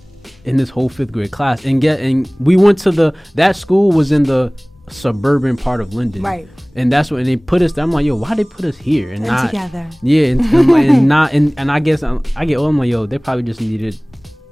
in this whole fifth grade class? And get and we went to the that school was in the suburban part of Linden, Right. And that's when they put us. there. I'm like, yo, why did they put us here and, And not together. Yeah, and, and, like, and not and, and I guess I'm, I get oh, I'm like, yo, they probably just needed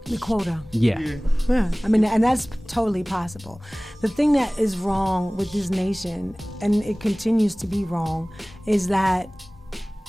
The quota. yeah. Yeah, I mean, and that's totally possible. The thing that is wrong with this nation, and it continues to be wrong, is that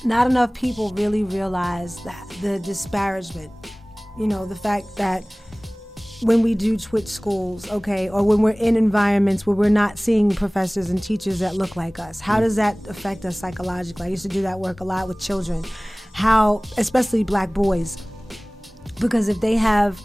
not enough people really realize that the disparagement. You know, the fact that when we do switch schools, okay, or when we're in environments where we're not seeing professors and teachers that look like us, how does that affect us psychologically? I used to do that work a lot with children. How, especially black boys, because if they have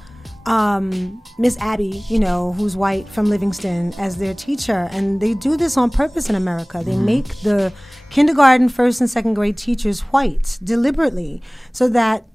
um, Miss Abby, you know, who's white from Livingston, as their teacher, and they do this on purpose in America. They make the kindergarten, first, and second grade teachers white deliberately so that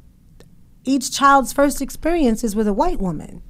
each child's first experience is with a white woman.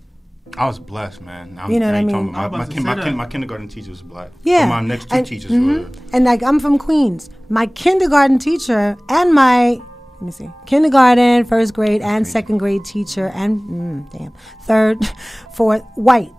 I was blessed, man. I'm, You know what I mean? about- My, my, kin- my, kin- my kindergarten teacher was black. Yeah. But my next two And- teachers mhm. were. And like I'm from Queens. My kindergarten teacher and my let me see, kindergarten, first grade, and second grade teacher, and mm, damn, third, fourth, white.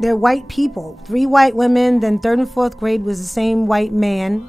They're white people. Three white women. Then third and fourth grade was the same white man,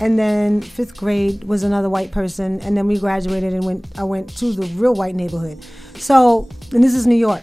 and then fifth grade was another white person, and then we graduated and went. I went to the real white neighborhood. So, and this is New York.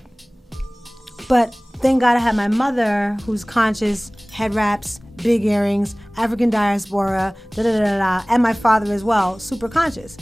But thank God I had my mother who's conscious, head wraps, big earrings, African diaspora, da da da da, and my father as well, super conscious.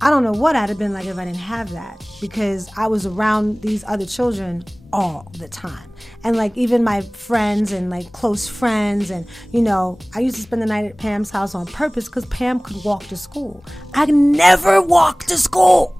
I don't know what I'd have been like if I didn't have that because I was around these other children all the time. And like even my friends and like close friends, and you know, I used to spend the night at Pam's house on purpose because Pam could walk to school. I never walked to school.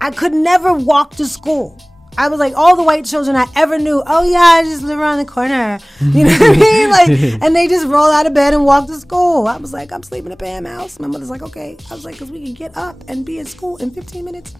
I could never walk to school. I was like all the white children I ever knew. Oh yeah, I just live around the corner. You know what I mean? Like, and they just roll out of bed and walk to school. I was like, I'm sleeping at Pam house. My mother's like, okay. I was like, because we can get up and be at school in 15 minutes.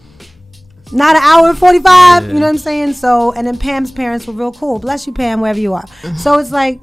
Not an hour and 45. You know what I'm saying? So, and then Pam's parents were real cool. Bless you, Pam, wherever you are. Mm-hmm. So it's like,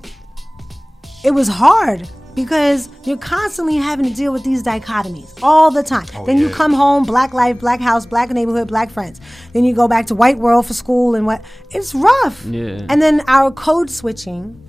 it was hard because you're constantly having to deal with these dichotomies all the time. then you come home, black life, black house, black neighborhood, black friends. Then you go back to white world for school and what it's rough. Yeah. And then our code switching,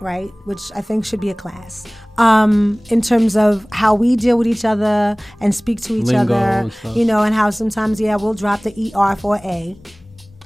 right, which I think should be a class, um, in terms of how we deal with each other and speak to each Lingo other, you know, and how sometimes, yeah, we'll drop the ER for A.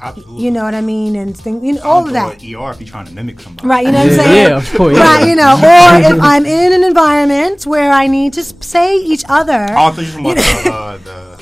Absolutely. You know what I mean? And think, you know, all of that. ER if you're trying to mimic somebody. Right, you know what I'm saying? yeah, of course, Right, you know, or if I'm in an environment where I need to say each other. Oh, I thought you were talking about the, uh, the,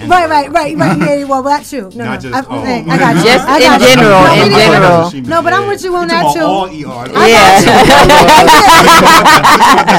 the, the Right, right, right, right. Yeah, yeah, well, that too. No, Not no, just- I, oh. I got you. Just I in got you. general, No, in we need- general. No, but I'm with you on that Talking too. about all ER.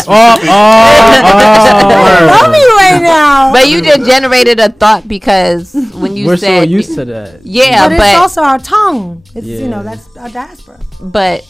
Oh, oh, Love me right now. But you just generated a thought because when you We're so said used to that. yeah, but, but it's also our tongue. It's you Yeah. know that's our diaspora. but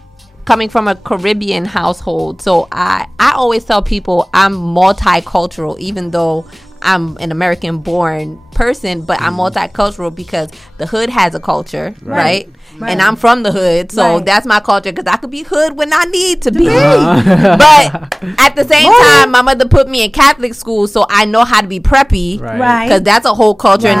coming from a Caribbean household, so I I always tell people I'm multicultural, even though I'm an American born person, but I'm mm-hmm. multicultural because the hood has a culture, right? Right. And I'm from the hood, so Right. that's my culture because I could be hood when I need to be. be. Uh-huh. but at the same time, my mother put me in Catholic school, so I know how to be preppy. Right. Right. Because that's a whole culture in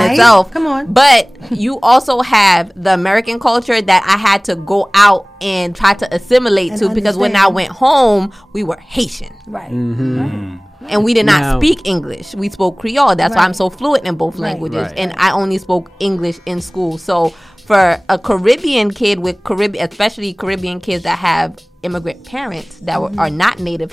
itself. Come on. But you also have the American culture that I had to go out and try to assimilate And to because when I went home, we were Haitian Right. Mm-hmm. And we did not Now- speak English. We spoke Creole. That's why I'm so fluent in both Right. languages. Right. And I only spoke English in school. So for a Caribbean kid with Caribbean, especially Caribbean kids that have immigrant parents that were, are mm-hmm. not native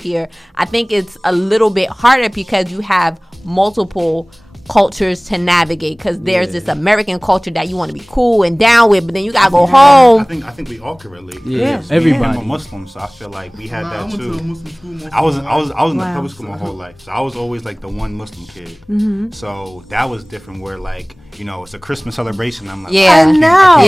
here, I think it's a little bit harder because you have multiple cultures to navigate because there's this American culture that you want to be cool and down with, but then you gotta go I home. think I think we all could relate. Yeah, because everybody. I'm a Muslim, so I feel like we had Nah, that went too. to school I was I was I was in the Wow. public school my whole life, so I was always like the one Muslim kid. Mhm. So that was different. Where like you know it's a Christmas celebration. I'm like, Yeah. oh, I I can't, know. I can't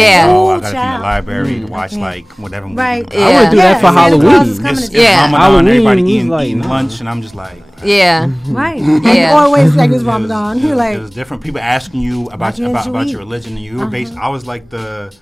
Yeah. go. I gotta be in the library to Mm. watch Okay. like whatever. movie. Right. we I Yeah. would do that for Halloween. is coming It's, to it's Yeah. Ramadan, Halloween everybody eating, like, eating lunch, and I'm just like. Yeah. Right. Yeah. Always like it's It was- Ramadan. it You're like, it was different people asking you about What about, you about eat? your religion, and you were based. I was like the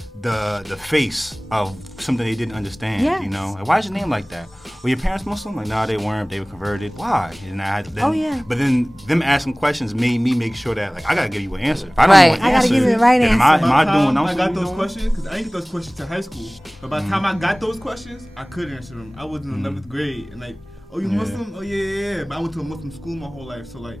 the the face of something they didn't understand. Yes. You know, like, why is your name like that? Were your parents Muslim? Like, nah, they weren't. They were converted. Why? And I had then, Oh, yeah. But then them asking questions made me make sure that like I gotta give you an answer. If I don't Right. know an I gotta answer, give you the right then Am I, answer. am By I the doing? time I'm got those do? questions because I didn't get those questions to high school. But by the time I got those questions, I could answer them. I was in mm. the 11th grade and like, oh, you Yeah. Muslim? Oh yeah, yeah, yeah. But I went to a Muslim school my whole life, so like,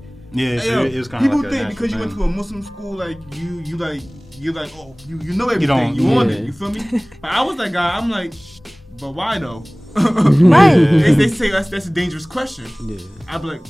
Yeah, so yo, it was kinda people like a think natural because you went to a Muslim school, like you, you like, you like, oh, you, you know everything. don't- You, want yeah. it. You feel me? but I was that guy. I'm like, but why though? Right. they, they say that's that's a dangerous question. Yeah. I'd be like,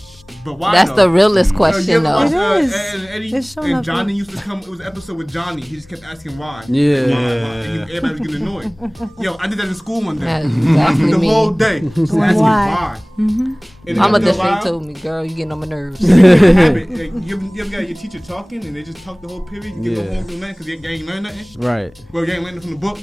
but why? That's though? the realest Uh, you question, ever though. watch, It uh, is. And, Eddie, It's showing and Johnny used to come. It was an episode with Johnny. He just kept asking why. Yeah. Why, why? And you- everybody was getting annoyed. Yo, I did that in school one day. That's exactly the me. whole day. Just asking Why? why. Mm-hmm. Mama after a just straight while, told me, girl, you getting on my nerves. it's habit. Like, you, ever, you ever got your teacher talking and they just talk the whole period? You get Yeah. no home from nothing because you ain't learn nothing. Right. Well, you ain't learning from the book.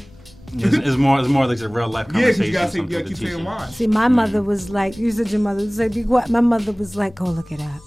It's, it's more. It's more like a real life conversation. Yeah, because conversation. you gotta say, you something gotta with keep saying why. see, my mother was like, you said your mother was like, "Be what? My mother was like, go look it up.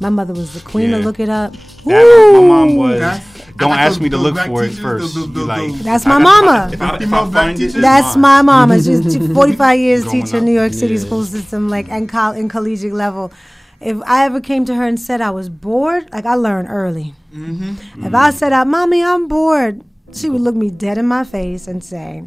My mother was the queen Yeah. of look it up. That, my mom was. That's- Don't I ask those- me to look black for it first. those- You those- like, That's my mama. If I, if I Female black find it, That's mine. my mama. She's 45 years Growing teaching. New York City Yeah. school system, like and col- in collegiate level. If I ever came to her and said I was bored, like I learned early. Mm-hmm. If I said, out, "Mommy, I'm bored," she would look me dead in my face and say,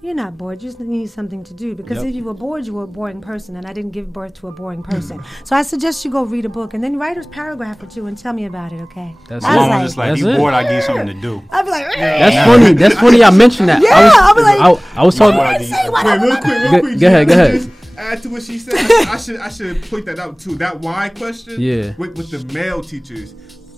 "You're not bored. You just need something to do. Because Yep. if you were bored, you were a boring person, and I didn't give birth to a boring hmm. person. so I suggest you go read a book and then write a paragraph or two and tell me about it. Okay? That's I My was mom like- was just like, That's "You it. bored? I give you something to do." I'd be like, That's funny. That's funny. I mentioned that. Yeah, I was, I'll be like- I, I was talking. Why do Wait, real quick, real quick. go ahead, go ahead. Add to what she said. I should, I should point that out too. That why question. Yeah. With, with the male teachers.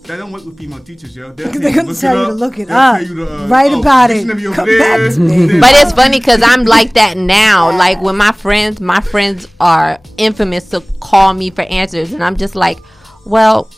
That don't work with female teachers, yo. They'll Because tell they're you gonna tell you to look it They'll up. you to, uh, Write oh, about it. Come there. back to me. But it's funny because I'm like that now. Like when my friends, my friends are infamous to call me for answers, and I'm just like, well.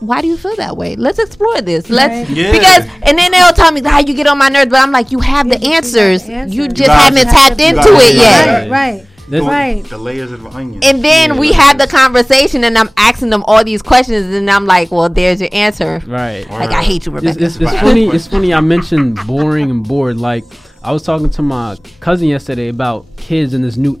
Why do you feel that way? Let's explore this. Let's Right. Yeah. because and then they'll tell me how you get on my nerves, but I'm like, you have the you the answers. answers. You You just got haven't tapped into it it. yet. Right, right. That's- right. The layers of the onion. And then we have the conversation, and I'm asking them all these questions, and I'm like, well, there's your answer. Right. Like I hate you, It's, Rebecca. it's, it's funny. It's funny. I mentioned boring and bored. Like I was talking to my cousin yesterday about kids in this new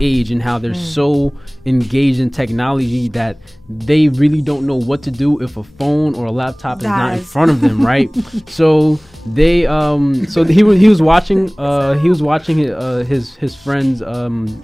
age and how they're so engaged in technology that they really don't know what to do if a phone or a laptop is not in front of them. Right. so they um so he was he was watching uh he was watching his uh, his his friends um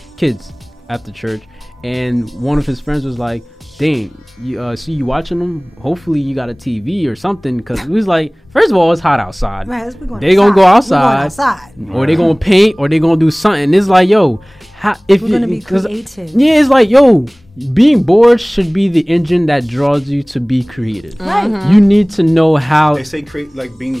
kids at the church, and one of his friends was like, "Dang, you uh, see you watching them? Hopefully you got a TV or something." Because he was like, first of all, it's hot outside. Right, going they gonna go outside. outside, going outside. or they gonna paint, or they gonna do something. It's like, yo, how, if We're you, gonna be 'cause- creative. Yeah, it's like, yo, being bored should be the engine that draws you to be creative. Right. Mm-hmm. You need to know how. They say create like being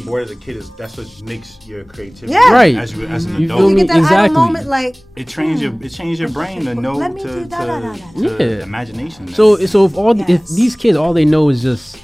bored as a kid is that's what makes your creativity. Yeah. Right. As you as an You adult, feel You get that idle Exactly. moment, like it trains your hmm. it changes your brain to know to, to, Yeah. imagination. So so if all the, if these kids all they know is just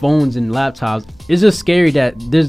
phones and laptops, it's just scary that there's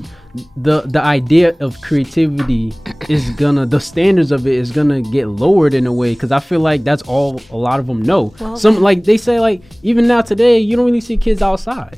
the the idea of creativity is gonna the standards of it is gonna get lowered in a way because I feel like that's all a lot of them know. Well, Some like they say like even now today you don't really see kids outside.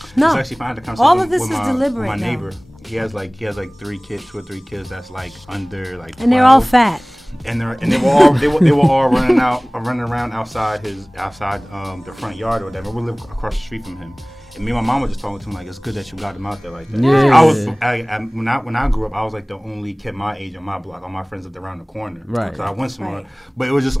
no. It's actually fine to come All of this with is my, with deliberate, My though. neighbor, he has like he has like three kids, two or three kids that's like under like. and they're all fat. and they're and they were all they were, they were all running out running around outside his outside um, the front yard or whatever. We live across the street from him, and me and my mom were just talking to him like, it's good that you got him out there like that. Yeah. I was I, I, when I when I grew up, I was like the only kid my age on my block. All my friends lived around the corner. Right. So I went somewhere, Right. but it was just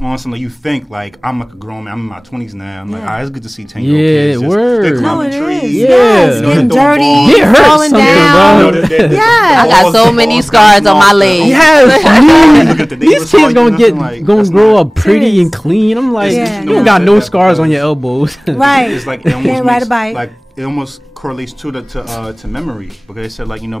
on something you think like I'm like a grown man. I'm in my twenties now. I'm like, Yeah. ah, it's good to see ten year old kids. just- word. They're No, climbing it trees. is. Yes, Yeah. You know, getting dirty, balls. It hurts falling down. You know, they- they- Yeah. I got so many scars on my off legs. Yes, Look at the these kids like, gonna get gonna grow up pretty and clean. I'm like, you don't got no scars on your elbows. Right. It's like it almost Can't ride a bike. like it almost correlates to the to uh, to memory because they said like you know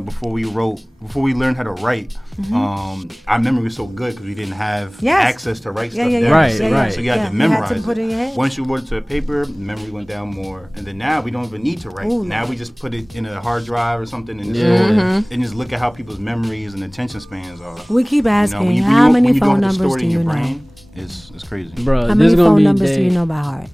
before we wrote before we learned how to write, Mhm. um, our memory was so good because we didn't have Yes. access to write Yeah, stuff yeah, down. yeah. Right, So, right. So you had Yeah, to you had to memorize put it in your head. Once you wrote it to a paper, memory went down more, and then now we don't even need to write. Ooh, now no. we just put it in a hard drive or something and, Yeah. just, Mhm. and just look at how people's memories and attention spans are. We keep You know, asking, when you- when how you- many when you don't phone numbers do you know? brain, It's it's crazy, Bro, How this many phone numbers day. do you know by heart?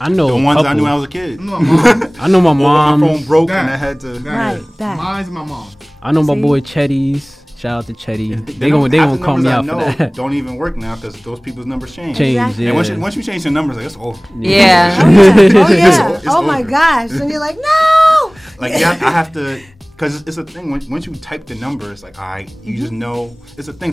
I know The a ones I knew when I was a kid. I know my mom. I know my Or my phone broke That- and I had to. Right, that. Mine's my mom. I know my See? boy Chetty's. Shout out to Chetty. They don't- gonna they half gonna call me numbers I out for that. Don't even work now because those people's numbers change. Change, Exactly. And once you, once you change your numbers, like it's over. Yeah. Oh yeah. Oh, yeah. o- it's oh my gosh. And you're like, no. Like yeah, I have to, because it's a thing. When, once you type the number it's like I, you just know. It's a thing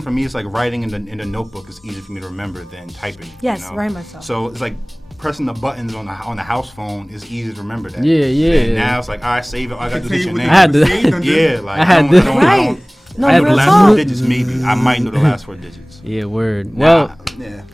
for me. It's like writing in the in the notebook is easier for me to remember than typing. Yes, you know? very much so. So it's like pressing the buttons on the on the house phone is easy to remember that. Yeah, yeah. And now it's like I save it. I got to do this your name. I had to- Yeah, like I had don't, to- I don't, I don't, No, I have the last talk. four digits maybe. I might know the last four digits. Yeah, word. Nah, Well, yeah.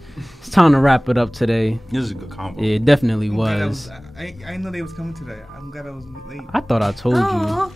it's time to wrap it up today. This is a good combo. Yeah, it definitely I'm glad I was. I, I, I didn't know they was coming today. I'm glad I was late. I thought I told you.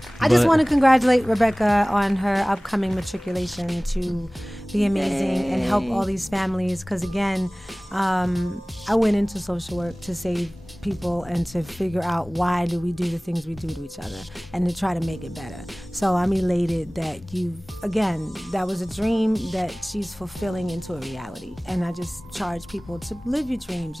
I just want to congratulate Rebecca on her upcoming matriculation to be amazing and help all these families. Because again, um, I went into social work to save people and to figure out why do we do the things we do to each other and to try to make it better. So I'm elated that you, again, that was a dream that she's fulfilling into a reality. And I just charge people to live your dreams,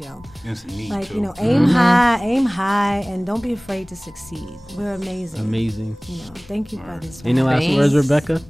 yo. It's neat Like, too. you know, aim Mm-hmm. high, aim high, and don't be afraid to succeed. We're amazing. Amazing. You know, thank you, brothers. Any last words, Rebecca?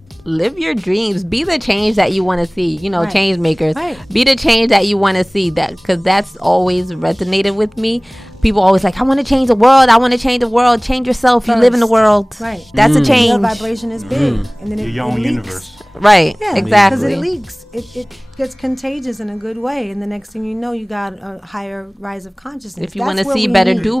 Live your dreams be the change that you want to see you know Right. change makers Right. be the change that you want to see that because that's always resonated with me people always like i want to change the world i want to change the world change yourself you live in the world Right. that's a Your change vibration is big, Mm-hmm. and then it, You're your it own leaks. universe. right Yeah, because it leaks. It, it gets contagious in a good way, and the next thing you know, you got a higher rise of consciousness. if you want to see better need. do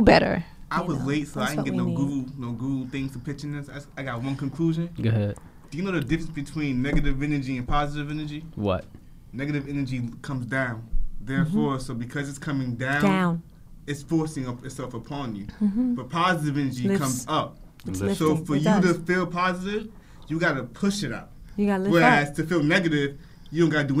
better I was know, late, so I didn't get no need. Google, no Google things to pitch in this. I, I got one conclusion. Go ahead. Do you know the difference between negative energy and positive energy? What? Negative energy comes down. Therefore, so because it's coming down, Mm-hmm. Down. it's forcing up itself upon you. Mhm. But positive energy Lifts. comes up. It's So lifting. for It you does. to feel positive, you gotta push it up. You gotta lift Whereas up. to feel negative, you don't gotta do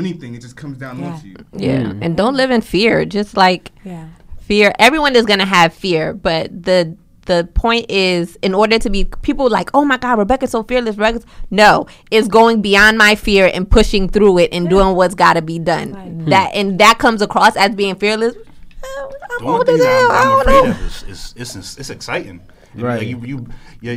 anything. It just comes down Yeah. onto you. yeah Mm. and don't live in fear just like Yeah. fear everyone is going to have fear but the the point is in order to be people like oh my god rebecca's so fearless rebecca's no it's going beyond my fear and pushing through it and doing what's got to be done. Hmm. That and that comes across as being fearless. The one thing that I'm, I'm afraid of is, is, is, is it's exciting. And, Right. Like you, you, yeah,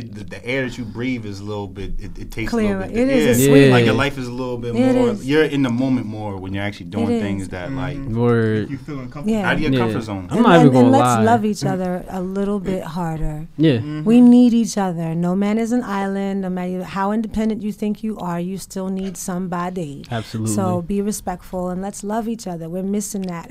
the, the air that you breathe is a little bit. It, it tastes Clearer. a little bit. It is, yeah. it's sweet. Like your life is a little bit It more. is. You're in the moment more when you're actually doing It things is. that like mm-hmm. Word. You feel uncomfortable. Yeah. out of your Yeah. comfort zone. I'm and, not even and- gonna and let's lie. love each other a little bit mm-hmm. harder. Yeah. Mm-hmm. We need each other. No man is an island. No matter how independent you think you are, you still need somebody. Absolutely. So be respectful and let's love each other. We're missing that,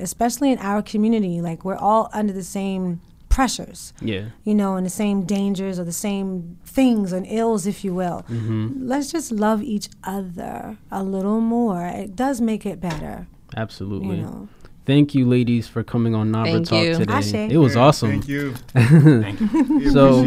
especially in our community. Like we're all under the same pressures, Yeah. you know, and the same dangers or the same things and ills, if you will. Mm-hmm. Let's just love each other a little more. It does make it better. Absolutely. You know. Thank you, ladies, for coming on Nabruh Thank Talk you. today. Ashe. It was awesome. Thank you. Thank you. So-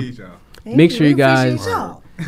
Thank Make you. sure you guys-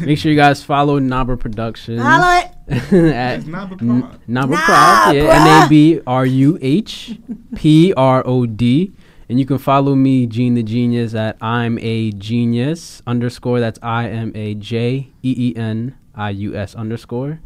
Make sure you guys follow Nabruh Productions. Follow it. at It's Nabruh N- Prod. Nabruh Prod, yeah, N A B R U H P R O D. And you can follow me, Gene the Genius, at I'm a Genius underscore. That's I M A J E E N I U S underscore.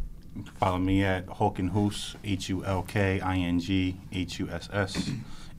Follow me at Hulkin Hoos, H U L K I N G H U S S,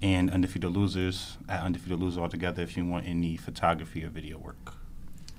and Undefeated Losers at Undefeated Losers altogether if you want any photography or video work.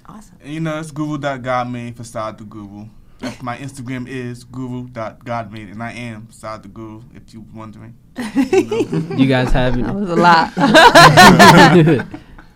Awesome. And you know, it's guru.godmade for Side the Guru. That's my Instagram is guru.godmade, and I am Side the Guru, if you're wondering. You guys have it. that was a lot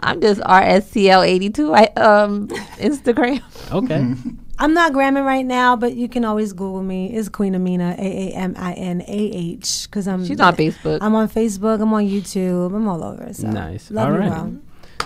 I'm just RSCL82 I um Instagram. Okay. I'm not gramming right now, but you can always Google me. It's Queen Aaminah, A A M I N A H, because I'm. She's on Facebook. I'm on Facebook. I'm on YouTube. I'm all over. So Nice. Love All you right. well.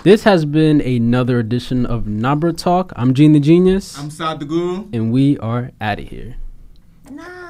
This has been another edition of Nabruh Talk. I'm Gene the Genius. I'm Sad the Guru. and we are out of here. Nah.